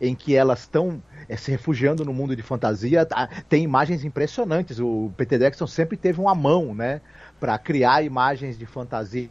em que elas estão é, se refugiando no mundo de fantasia, tem imagens impressionantes. O Peter Jackson sempre teve uma mão, né, para criar imagens de fantasia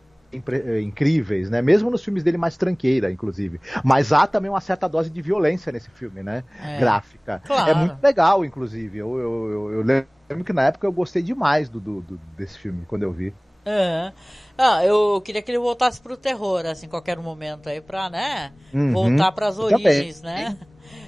incríveis, né? Mesmo nos filmes dele mais tranqueira, inclusive. Mas há também uma certa dose de violência nesse filme, né? É. Gráfica. Claro. É muito legal, inclusive. Eu, eu, eu, eu, lembro que na época eu gostei demais do, do, do desse filme, quando eu vi. Uhum. Ah, eu queria que ele voltasse pro terror, assim, em qualquer momento aí, pra, né? Uhum. Voltar pras origens, né?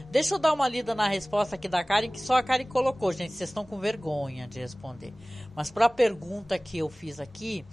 Deixa eu dar uma lida na resposta aqui da Karen, que só a Karen colocou, gente. Vocês estão com vergonha de responder. Mas para a pergunta que eu fiz aqui,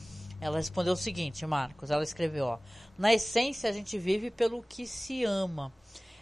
ela respondeu o seguinte, Marcos. Ela escreveu: ó, Na essência, a gente vive pelo que se ama.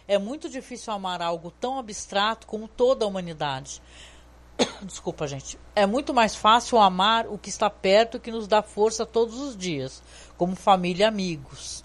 É muito difícil amar algo tão abstrato como toda a humanidade. Desculpa, gente. É muito mais fácil amar o que está perto que nos dá força todos os dias, como família e amigos.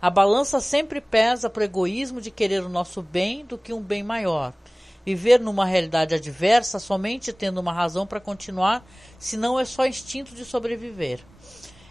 A balança sempre pesa para o egoísmo de querer o nosso bem do que um bem maior. Viver numa realidade adversa somente tendo uma razão para continuar, senão é só instinto de sobreviver.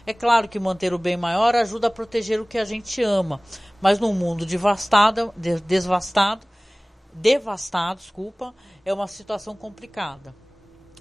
É claro que manter o bem maior ajuda a proteger o que a gente ama, mas num mundo devastado, devastado, devastado, desculpa, é uma situação complicada.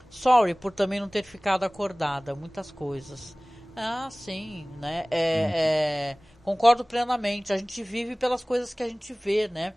Sorry por também não ter ficado acordada, muitas coisas. Ah, sim, né? É, hum. é, concordo plenamente. A gente vive pelas coisas que a gente vê, né?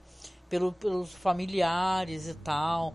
Pelo, pelos familiares e tal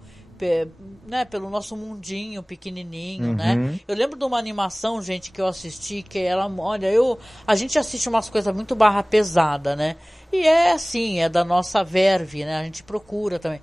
né, pelo nosso mundinho pequenininho, né? uhum. né? Eu lembro de uma animação, gente, que eu assisti, que ela, olha, eu, a gente assiste umas coisas muito barra pesada, né? E é assim, é da nossa verve, né? A gente procura também.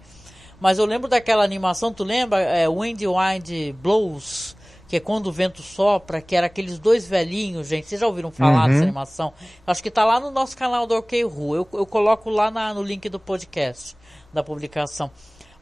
Mas eu lembro daquela animação, tu lembra? É, Wind Wind Blows, que é quando o vento sopra, que era aqueles dois velhinhos, gente. Vocês já ouviram falar uhum. dessa animação? Acho que tá lá no nosso canal do OK Ru. Eu, eu coloco lá na, no link do podcast, da publicação.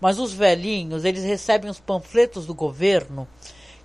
Mas os velhinhos, eles recebem os panfletos do governo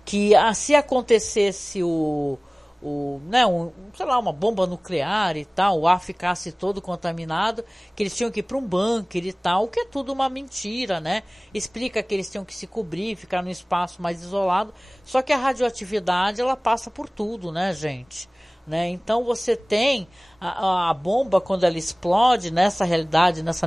que ah, se acontecesse o, o né, um, sei lá, uma bomba nuclear e tal, o ar ficasse todo contaminado, que eles tinham que ir para um bunker e tal, o que é tudo uma mentira, né? Explica que eles tinham que se cobrir, ficar num espaço mais isolado. Só que a radioatividade, ela passa por tudo, né, gente? Né? Então você tem a, a bomba quando ela explode nessa realidade, nessa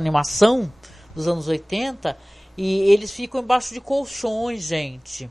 animação dos anos 80, e eles ficam embaixo de colchões, gente.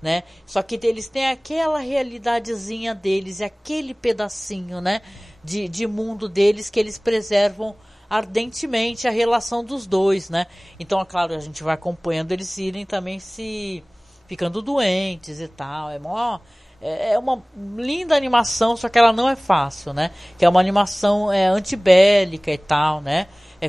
Né? Só que eles têm aquela realidadezinha deles, aquele pedacinho, né? De, de mundo deles que eles preservam ardentemente a relação dos dois, né? Então, é claro, a gente vai acompanhando eles irem também se ficando doentes e tal. É uma, é, é uma linda animação, só que ela não é fácil, né? Que é uma animação é, antibélica e tal, né? É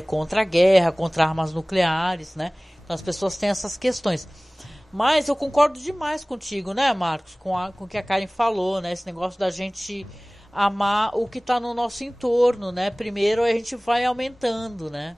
contra a guerra, contra armas nucleares, né? Então as pessoas têm essas questões. Mas eu concordo demais contigo, né, Marcos? Com, a, com o que a Karen falou, né? Esse negócio da gente amar o que está no nosso entorno, né? Primeiro a gente vai aumentando, né?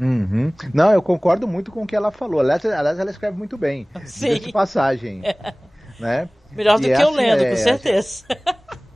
Uhum. Não, eu concordo muito com o que ela falou. Aliás, ela escreve muito bem. Sim. De passagem. É. Né? Melhor do e que eu lendo, é, com certeza.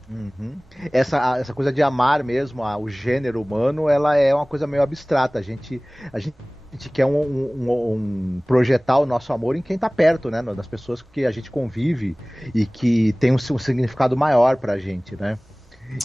Uhum. Essa, essa coisa de amar mesmo o gênero humano, ela é uma coisa meio abstrata. A gente, a gente a gente quer um, um, um, projetar o nosso amor em quem está perto, né? Das pessoas que a gente convive e que tem um, um significado maior para a gente, né?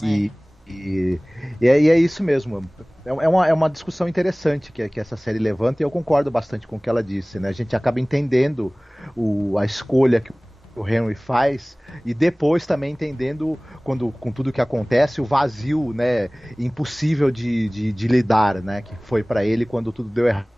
É. E, e, e, é, e, é, isso mesmo. É, é uma, é uma discussão interessante que, que essa série levanta e eu concordo bastante com o que ela disse. Né? A gente acaba entendendo o, a escolha que o Henry faz e depois também entendendo quando com tudo que acontece o vazio né impossível de, de, de lidar né que foi para ele quando tudo deu errado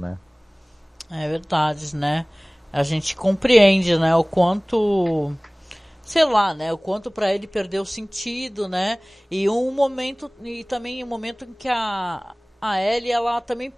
né é verdade né a gente compreende né o quanto sei lá, né, o quanto para ele perdeu sentido, né? E um momento e também um momento em que a a Ellie ela também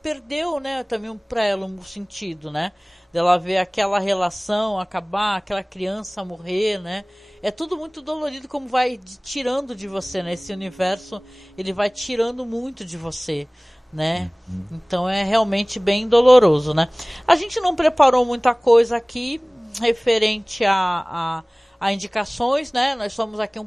perdeu, né, também para ela um sentido, né? Dela ver aquela relação acabar, aquela criança morrer, né? É tudo muito dolorido como vai tirando de você, né? Esse universo, ele vai tirando muito de você né? Uhum. Então é realmente bem doloroso, né? A gente não preparou muita coisa aqui referente a, a, a indicações, né? Nós somos aqui um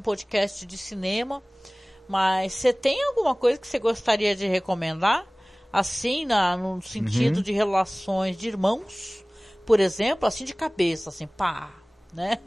podcast de cinema, mas você tem alguma coisa que você gostaria de recomendar? Assim, na, no sentido uhum. de relações de irmãos, por exemplo, assim de cabeça, assim, pá, né?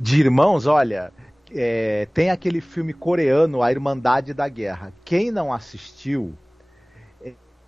De irmãos, olha, é, tem aquele filme coreano, A Irmandade da Guerra. Quem não assistiu,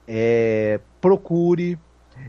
é, procure,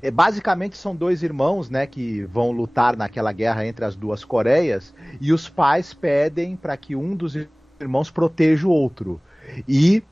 é, basicamente são dois irmãos, né, que vão lutar naquela guerra entre as duas Coreias e os pais pedem para que um dos irmãos proteja o outro. E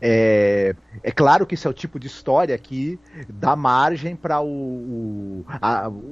é, é, claro que esse é o tipo de história que dá margem para o, o,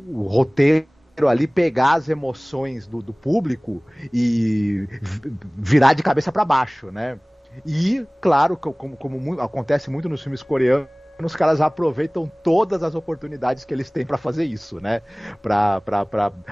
o, roteiro ali pegar as emoções do, do público e virar de cabeça para baixo, né? E, claro, como, como acontece muito nos filmes coreanos, os caras aproveitam todas as oportunidades que eles têm para fazer isso, né? Pra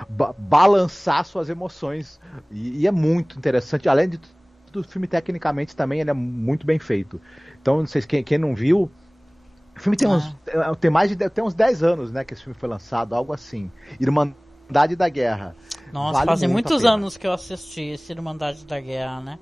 ba balançar suas emoções. E, e, é muito interessante. Além de tudo, o filme tecnicamente também ele é muito bem feito. Então, não sei se quem, quem não viu. O filme tem, ah. uns, é, tem mais de tem uns 10 anos, né, que esse filme foi lançado, algo assim. Irmandade da Guerra. Nossa, vale fazem muitos anos que eu assisti esse Irmandade da Guerra, né?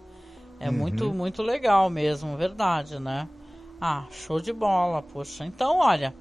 É uhum. muito, muito legal mesmo, verdade, né? Ah, show de bola, poxa. Então, olha,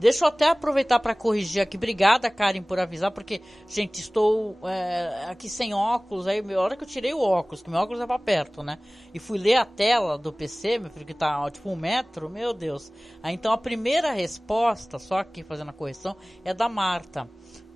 deixa eu até aproveitar para corrigir aqui. Obrigada, Karen, por avisar, porque, gente, estou é, aqui sem óculos. Aí, a hora que eu tirei o óculos, que meu óculos estava perto, né? E fui ler a tela do PC, meu filho, que tá tipo um metro, meu Deus. Aí, então, a primeira resposta, só aqui fazendo a correção, é da Marta.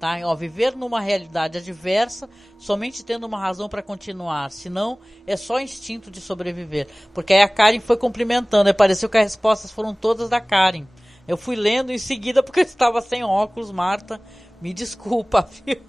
Tá? Ó, viver numa realidade adversa, somente tendo uma razão para continuar, senão é só instinto de sobreviver. Porque aí a Karen foi cumprimentando, aí pareceu que as respostas foram todas da Karen. Eu fui lendo em seguida porque eu estava sem óculos, Marta. Me desculpa, viu?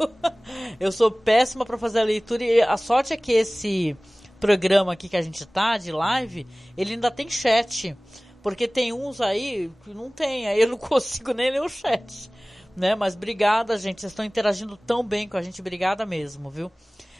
Eu sou péssima para fazer a leitura e a sorte é que esse programa aqui que a gente tá de live, ele ainda tem chat. Porque tem uns aí que não tem, aí eu não consigo nem ler o chat né? Mas obrigada, gente. Vocês estão interagindo tão bem com a gente. Obrigada mesmo, viu?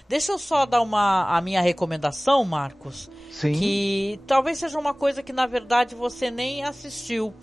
Deixa eu só dar uma a minha recomendação, Marcos. Sim. Que talvez seja uma coisa que na verdade você nem assistiu.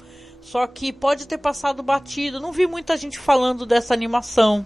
Só que pode ter passado batido. Não vi muita gente falando dessa animação,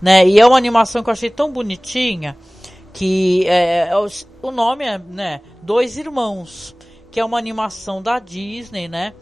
né? E é uma animação que eu achei tão bonitinha que é, é o nome é, né, Dois Irmãos, que é uma animação da Disney, né?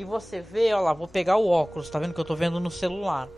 E você vê, olha lá, vou pegar o óculos, tá vendo que eu tô vendo no celular.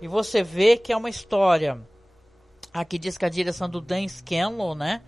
E você vê que é uma história. Aqui diz que a direção do Dan Scanlon, né?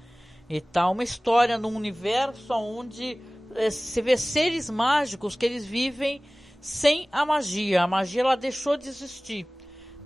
E tá uma história num universo onde é, você vê seres mágicos que eles vivem sem a magia. A magia ela deixou de existir,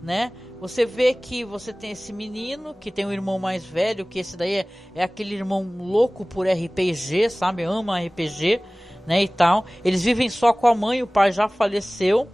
né? Você vê que você tem esse menino que tem um irmão mais velho, que esse daí é, é aquele irmão louco por RPG, sabe? Ama RPG né, e tal. Eles vivem só com a mãe, o pai já faleceu.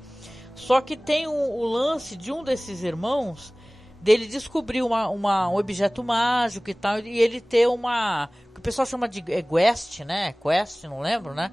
Só que tem o, o lance de um desses irmãos dele descobrir uma, uma, um objeto mágico e tal, e ele ter uma. que o pessoal chama de é, quest, né? Quest, não lembro, né?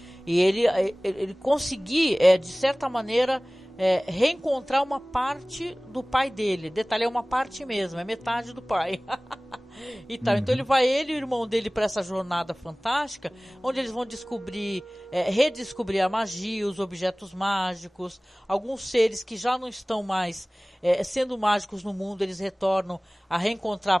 E ele, ele, ele conseguir, é, de certa maneira, é, reencontrar uma parte do pai dele. Detalhe, é uma parte mesmo, é metade do pai. e tal. Uhum. Então ele vai ele e o irmão dele para essa jornada fantástica, onde eles vão descobrir, é, redescobrir a magia, os objetos mágicos, alguns seres que já não estão mais é, sendo mágicos no mundo, eles retornam a reencontrar a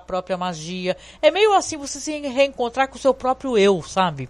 própria magia. É meio assim você se reencontrar com o seu próprio eu, sabe?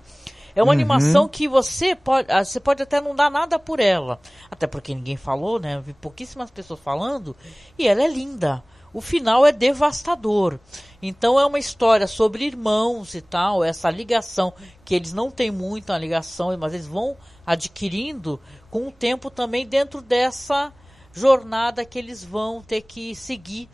É uma uhum. animação que você pode, ah, você pode até não dar nada por ela, até porque ninguém falou, né? Eu vi pouquíssimas pessoas falando e ela é linda o final é devastador. Então é uma história sobre irmãos e tal, essa ligação que eles não têm muita ligação, mas eles vão adquirindo com o tempo também dentro dessa jornada que eles vão ter que seguir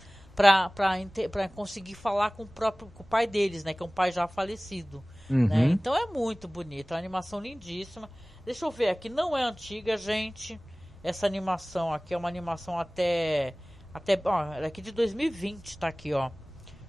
para conseguir falar com o próprio com o pai deles, né, que é um pai já falecido. Uhum. Né? Então é muito bonito, é uma animação lindíssima. Deixa eu ver aqui, não é antiga, gente. Essa animação aqui é uma animação até até ó, é aqui de 2020 tá aqui, ó.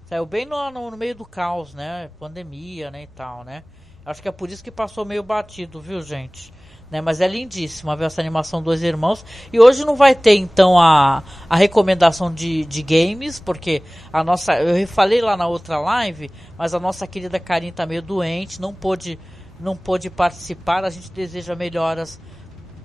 Saiu bem no, no, no, meio do caos, né? Pandemia, né, e tal, né? Acho que é por isso que passou meio batido, viu, gente? Né? Mas é lindíssima ver essa animação Dois Irmãos. E hoje não vai ter, então, a, a recomendação de, de games, porque a nossa. Eu falei lá na outra live, mas a nossa querida Karin tá meio doente, não pôde, não pôde participar. A gente deseja melhoras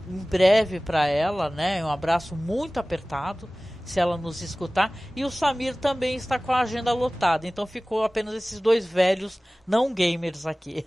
em breve para ela, né? Um abraço muito apertado se ela nos escutar. E o Samir também está com a agenda lotada. Então ficou apenas esses dois velhos não gamers aqui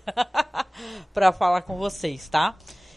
para falar com vocês, tá?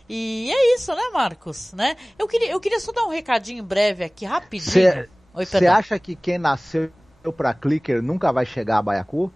E é isso, né, Marcos? Né? Eu, queria, eu queria só dar um recadinho breve aqui, rapidinho. Você acha que quem nasceu para clicker nunca vai chegar a Baiacu?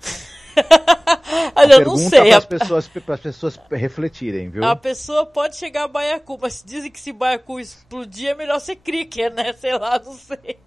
Olha, eu não sei. Para as pessoas, pessoas refletirem, viu? A pessoa pode chegar a Baiacu, mas dizem que se Baiacu explodir é melhor ser clicker, né? Sei lá, não sei.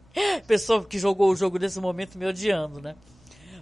Pessoa que jogou o jogo nesse momento me odiando, né?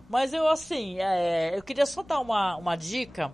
Mas eu, assim, é, eu queria só dar uma, uma dica.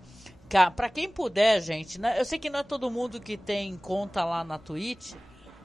Para quem puder, gente, né? eu sei que não é todo mundo que tem conta lá na Twitch,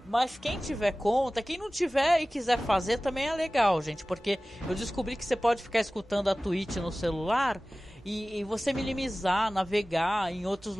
mas quem tiver conta, quem não tiver e quiser fazer também é legal, gente, porque eu descobri que você pode ficar escutando a Twitch no celular e, e você minimizar, navegar em outros,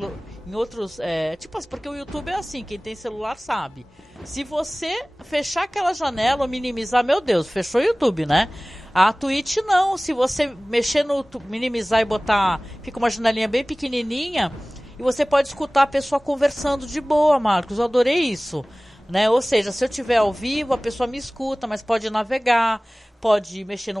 em outros, é, tipo assim, porque o YouTube é assim, quem tem celular sabe. Se você fechar aquela janela ou minimizar, meu Deus, fechou o YouTube, né? A Twitch não, se você mexer no minimizar e botar, fica uma janelinha bem pequenininha e você pode escutar a pessoa conversando de boa, Marcos. Eu adorei isso. Né? Ou seja, se eu tiver ao vivo, a pessoa me escuta, mas pode navegar, pode mexer no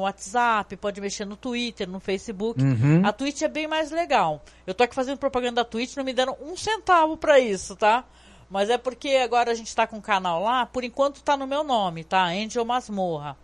WhatsApp, pode mexer no Twitter, no Facebook. Uhum. A Twitch é bem mais legal. Eu tô aqui fazendo propaganda da Twitch, não me deram um centavo para isso, tá? Mas é porque agora a gente tá com um canal lá, por enquanto tá no meu nome, tá? Angel Masmorra.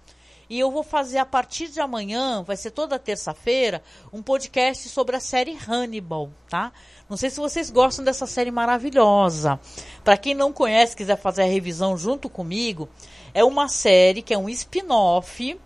E eu vou fazer a partir de amanhã, vai ser toda terça-feira, um podcast sobre a série Hannibal, tá? Não sei se vocês gostam dessa série maravilhosa. Para quem não conhece, quiser fazer a revisão junto comigo, é uma série que é um spin-off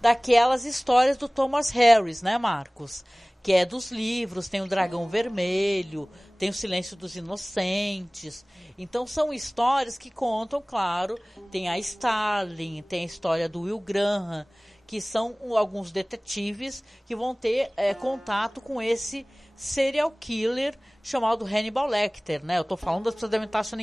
daquelas histórias do Thomas Harris, né, Marcos? Que é dos livros, tem o Dragão Vermelho, tem o Silêncio dos Inocentes. Então são histórias que contam, claro, tem a Starling, tem a história do Will Graham, que são alguns detetives que vão ter é, contato com esse serial killer chamado Hannibal Lecter, né? Eu tô falando, as pessoas devem estar achando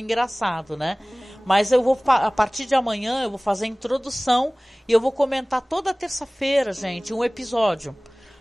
engraçado, né? Mas eu vou, a partir de amanhã, eu vou fazer a introdução e eu vou comentar toda terça-feira, gente, um episódio,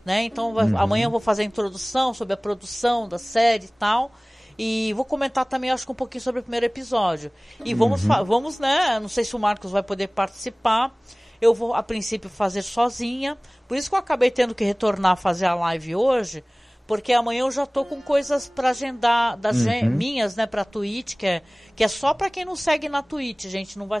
né? Então, uhum. amanhã eu vou fazer a introdução sobre a produção da série e tal. E vou comentar também, acho que um pouquinho sobre o primeiro episódio. E vamos, uhum. vamos, né? Não sei se o Marcos vai poder participar. Eu vou, a princípio, fazer sozinha. Por isso que eu acabei tendo que retornar a fazer a live hoje porque amanhã eu já tô com coisas para agendar das uhum. minhas, né, para Twitch, que é que é só para quem não segue na Twitch, gente, não vai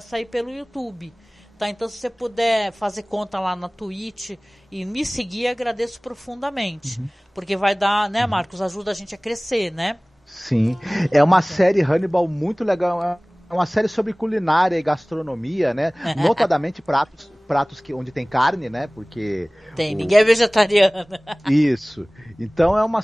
sair pelo YouTube. Tá? Então se você puder fazer conta lá na Twitch e me seguir, agradeço profundamente, uhum. porque vai dar, né, Marcos, ajuda a gente a crescer, né? Sim. É uma série Hannibal muito legal, é uma série sobre culinária e gastronomia, né? Notadamente pratos, pratos que, onde tem carne, né? Porque. Tem, o... ninguém é vegetariano. Isso. Então é uma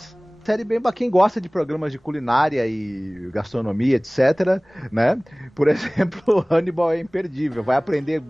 série bem para quem gosta de programas de culinária e gastronomia, etc, né? Por exemplo, Hannibal é imperdível, vai aprender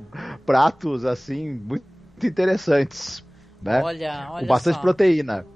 pratos assim muito interessantes, né? Olha, olha Com bastante só. proteína.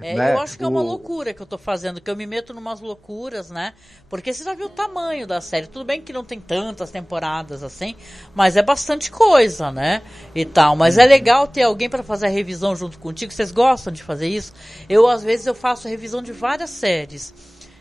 É, né? Eu acho que é uma loucura que eu tô fazendo, que eu me meto numas loucuras, né? Porque você já viu o tamanho da série. Tudo bem que não tem tantas temporadas assim, mas é bastante coisa, né? E tal. Mas é uhum. legal ter alguém para fazer a revisão junto contigo. Vocês gostam de fazer isso? Eu, às vezes, eu faço a revisão de várias séries.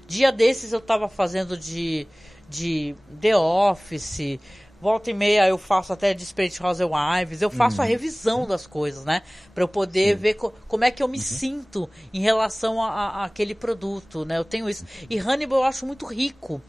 Dia desses eu tava fazendo de, de The Office, volta e meia eu faço até Desperate Housewives, eu faço uhum. a revisão das coisas, né? Para eu poder Sim. ver co como é que eu me uhum. sinto em relação aquele produto, né? Eu tenho isso. E Hannibal eu acho muito rico.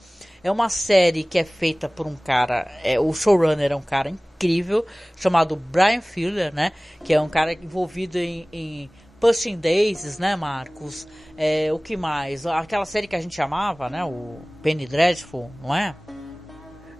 É uma série que é feita por um cara, é, o showrunner é um cara incrível, chamado Brian Fuller, né? Que é um cara envolvido em, em Pushing Daisies, né, Marcos? É, o que mais? Aquela série que a gente amava, né? O Penny Dreadful, não é?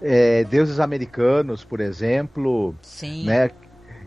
É, Deuses Americanos, por exemplo. Sim. Né?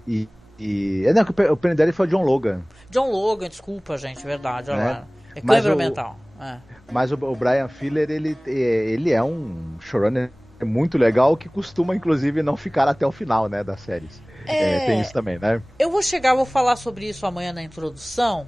E, e... É, não, o Penny Dreadful foi John Logan. John Logan, desculpa, gente, verdade. Né? É câmera mental. É. Mas o, o, Brian Filler, ele, ele é um showrunner muito legal que costuma, inclusive, não ficar até o final, né, das séries. É, é, tem isso também, né? Eu vou chegar, vou falar sobre isso amanhã na introdução,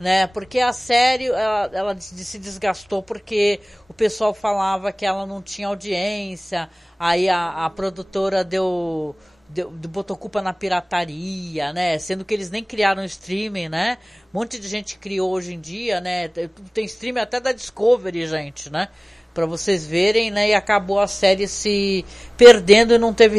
né? Porque a série ela, ela se desgastou porque o pessoal falava que ela não tinha audiência, aí a, a produtora deu, deu, botou culpa na pirataria, né? Sendo que eles nem criaram streaming, né? Um monte de gente criou hoje em dia, né? Tem streaming até da Discovery, gente, né? Para vocês verem, né? E acabou a série se perdendo e não teve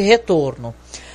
retorno.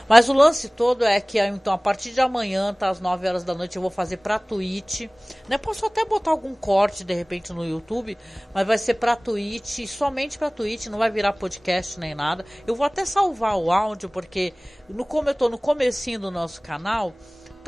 Mas o lance todo é que então a partir de amanhã, tá às 9 horas da noite, eu vou fazer pra Twitch. Né? Posso até botar algum corte de repente no YouTube, mas vai ser pra Twitch, somente pra Twitch, não vai virar podcast nem nada. Eu vou até salvar o áudio, porque no, como eu tô no comecinho do nosso canal,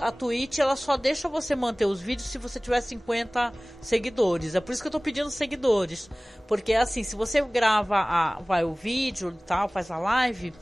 a Twitch ela só deixa você manter os vídeos se você tiver 50 seguidores. É por isso que eu tô pedindo seguidores. Porque assim, se você grava a, vai, o vídeo e tal, faz a live,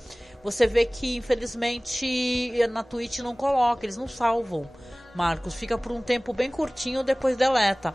você vê que infelizmente na Twitch não coloca, eles não salvam. Marcos, fica por um tempo bem curtinho, depois deleta.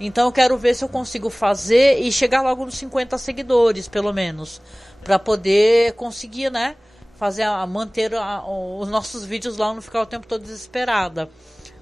Então eu quero ver se eu consigo fazer e chegar logo nos 50 seguidores, pelo menos, para poder conseguir, né, fazer a, manter a, os nossos vídeos lá não ficar o tempo todo desesperada,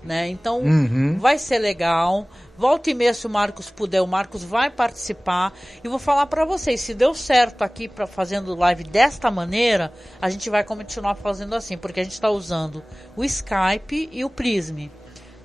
né? Então uhum. vai ser legal. Volta e meia, se o Marcos puder, o Marcos vai participar. E vou falar para vocês, se deu certo aqui para fazendo live desta maneira, a gente vai continuar fazendo assim, porque a gente está usando o Skype e o Prism.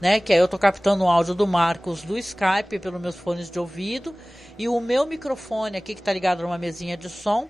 Né, que aí eu tô captando o áudio do Marcos do Skype pelos meus fones de ouvido e o meu microfone aqui que está ligado numa mesinha de som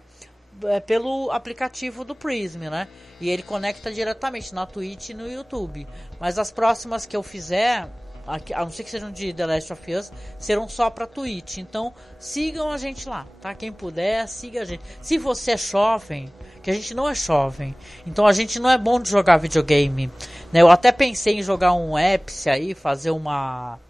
é, pelo aplicativo do Prism, né? E ele conecta diretamente na Twitch e no YouTube. Mas as próximas que eu fizer, a não ser que sejam de The Last of Us, serão só para Twitch. Então, sigam a gente lá, tá? Quem puder, siga a gente. Se você é jovem, que a gente não é jovem, então a gente não é bom de jogar videogame, né? Eu até pensei em jogar um Epsi aí, fazer uma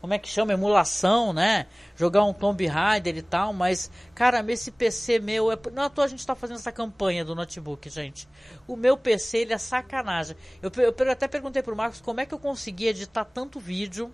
como é que chama, emulação, né? Jogar um Tomb Raider e tal, mas, cara, esse PC meu, é... não à toa a gente tá fazendo essa campanha do notebook, gente. O meu PC, ele é sacanagem. Eu, eu, eu até perguntei pro Marcos como é que eu consegui editar tanto vídeo,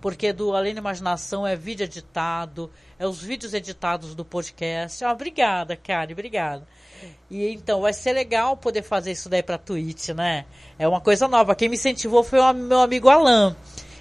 porque do Além da Imaginação é vídeo editado, é os vídeos editados do podcast. Ah, obrigada, cara, obrigada. E então vai ser legal poder fazer isso daí pra Twitch, né? É uma coisa nova. Quem me incentivou foi o meu amigo Alan.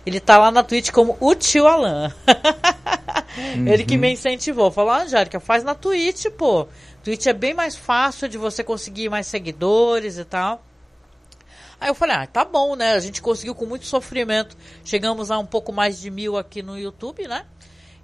Ele tá lá na Twitch como o tio Alan. uhum. Ele que me incentivou. Falou, ah, Angélica, faz na Twitch, pô. Twitch é bem mais fácil de você conseguir mais seguidores e tal. Aí eu falei, ah, tá bom, né? A gente conseguiu com muito sofrimento. Chegamos a um pouco mais de mil aqui no YouTube, né?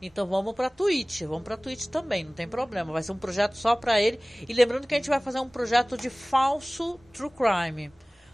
Então vamos pra Twitch, vamos pra Twitch também, não tem problema. Vai ser um projeto só pra ele. E lembrando que a gente vai fazer um projeto de falso true crime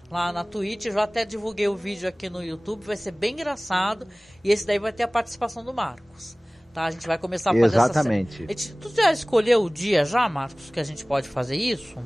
lá na Twitch. Eu já até divulguei o vídeo aqui no YouTube, vai ser bem engraçado. E esse daí vai ter a participação do Marcos. Tá? A gente vai começar a fazer Exatamente. essa... Tu já escolheu o dia já, Marcos, que a gente pode fazer isso?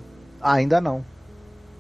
Ainda não.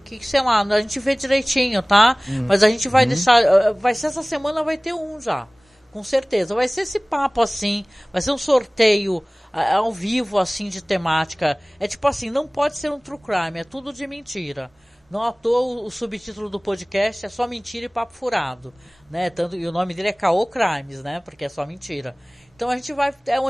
Que, sei lá, a gente vê direitinho, tá? Hum. Mas a gente vai hum. deixar. Eh, vai ser essa semana, vai ter um já. Com certeza. Vai ser esse papo assim. Vai ser um sorteio ao vivo, assim, de temática. É tipo assim, não pode ser um true crime, é tudo de mentira. Não à toa o, o, subtítulo do podcast é só mentira e papo furado, né? Tanto, e o nome dele é Caô Crimes, né? Porque é só mentira. Então a gente vai. É um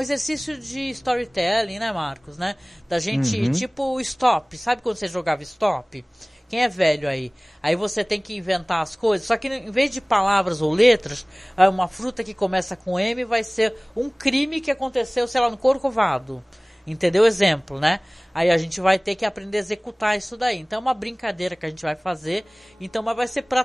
exercício de storytelling, né, Marcos? Né? Da gente, uhum. tipo stop. Sabe quando você jogava stop? Quem é velho aí? Aí você tem que inventar as coisas. Só que em vez de palavras ou letras, uma fruta que começa com M vai ser um crime que aconteceu, sei lá, no Corcovado. Entendeu? Exemplo, né? Aí a gente vai ter que aprender a executar isso daí. Então é uma brincadeira que a gente vai fazer. Então, mas vai ser pra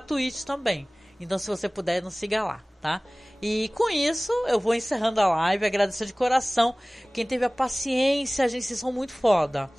Twitch também. Então, se você puder, nos siga lá, tá? E com isso, eu vou encerrando a live. Agradecer de coração quem teve a paciência. A gente, vocês são muito foda.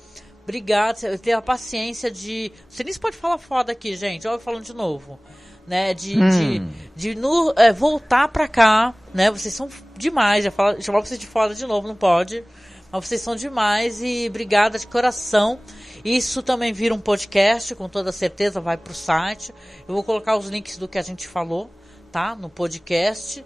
Obrigado. Teve a paciência de. Você nem pode falar foda aqui, gente. Olha eu falando de novo. Né, de, hum. de, de no, é, voltar pra cá, né? Vocês são demais. Já falar, chamar vocês de foda de novo, não pode Mas vocês são demais e obrigada de coração. Isso também vira um podcast, com toda certeza, vai pro site. Eu vou colocar os links do que a gente falou, tá? No podcast.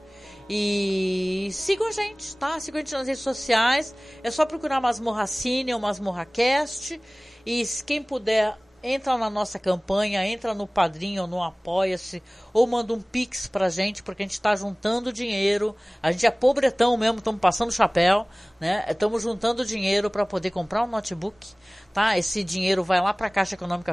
E sigam a gente, tá? Sigam a gente nas redes sociais. É só procurar Masmorra Cine ou Masmorra Cast. E quem puder entra na nossa campanha, entra no Padrinho ou no Apoia-se, ou manda um Pix pra gente, porque a gente está juntando dinheiro. A gente é pobretão mesmo, estamos passando chapéu, né? Estamos juntando dinheiro para poder comprar um notebook, tá? Esse dinheiro vai lá para a Caixa Econômica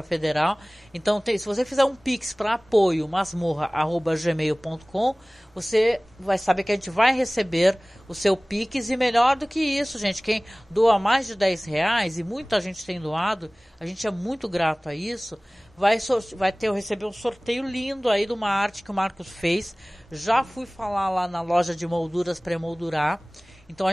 Federal. Então, tem, se você fizer um Pix para apoio, masmorra.gmail.com, você vai saber que a gente vai receber o seu Pix e melhor do que isso, gente, quem doa mais de 10 reais, e muita gente tem doado, a gente é muito grato a isso, vai, vai ter receber um sorteio lindo aí de uma arte que o Marcos fez. Já fui falar lá na loja de molduras para emoldurar. Então a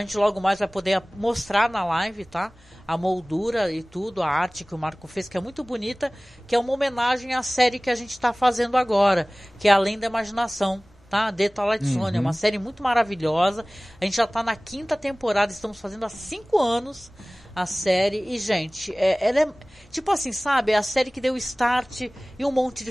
gente logo mais vai poder mostrar na live, tá? A moldura e tudo, a arte que o Marco fez, que é muito bonita, que é uma homenagem à série que a gente está fazendo agora, que é Além da Imaginação tá? The Twilight Zone, uhum. é uma uhum. série muito maravilhosa. A gente já tá na quinta temporada, estamos fazendo há cinco anos a série. E, gente, é, ela é. Tipo assim, sabe? É a série que deu start em um monte de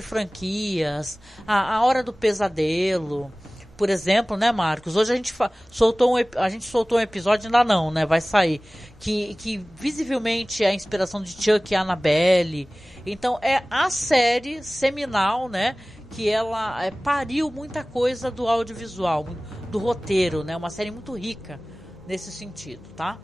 franquias. A, a Hora do Pesadelo. Por exemplo, né, Marcos? Hoje a gente soltou um, a gente soltou um episódio, ainda não, né? Vai sair. Que, que visivelmente é a inspiração de Chuck e Annabelle. Então é a série seminal, né? Que ela é, pariu muita coisa do audiovisual, do roteiro, né? Uma série muito rica nesse sentido, tá?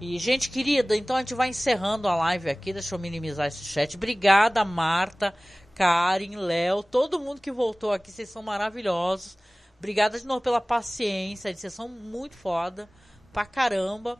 E, gente querida, então a gente vai encerrando a live aqui. Deixa eu minimizar esse chat. Obrigada, Marta, Karen, Léo, todo mundo que voltou aqui. Vocês são maravilhosos. Obrigada de novo pela paciência. Vocês são muito foda pra caramba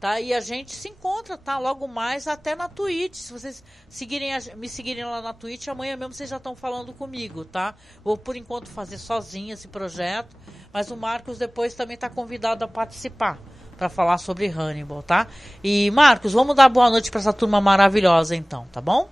tá? E a gente se encontra, tá? Logo mais até na Twitch. Se vocês seguirem a, me seguirem lá na Twitch, amanhã mesmo vocês já estão falando comigo, tá? Vou por enquanto fazer sozinho esse projeto, mas o Marcos depois também está convidado a participar para falar sobre Hannibal, tá? E Marcos, vamos dar boa noite para essa turma maravilhosa então, tá bom?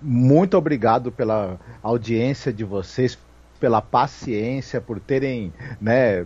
Muito obrigado pela audiência de vocês, pela paciência, por terem, né,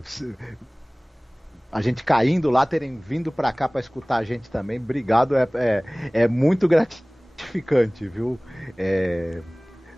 a gente caindo lá, terem vindo para cá para escutar a gente também. Obrigado, é, é, é muito gratificante, viu? É,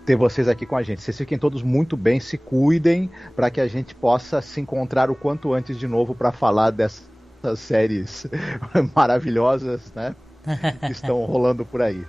ter vocês aqui com a gente. Vocês fiquem todos muito bem, se cuidem para que a gente possa se encontrar o quanto antes de novo para falar dessas séries maravilhosas, né? Que estão rolando por aí.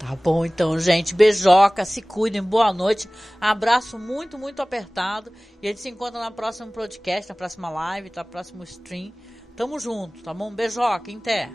Tá bom, então, gente. Beijoca, se cuidem, boa noite. Abraço muito, muito apertado. E a gente se encontra no próximo podcast, na próxima live, tá? No próximo stream. Tamo junto, tá bom? Beijoca, até.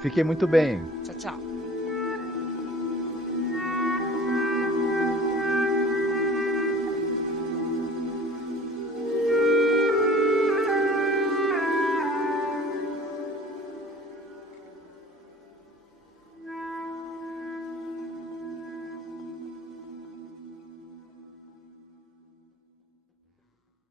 Fiquem muito bem. Tchau, tchau.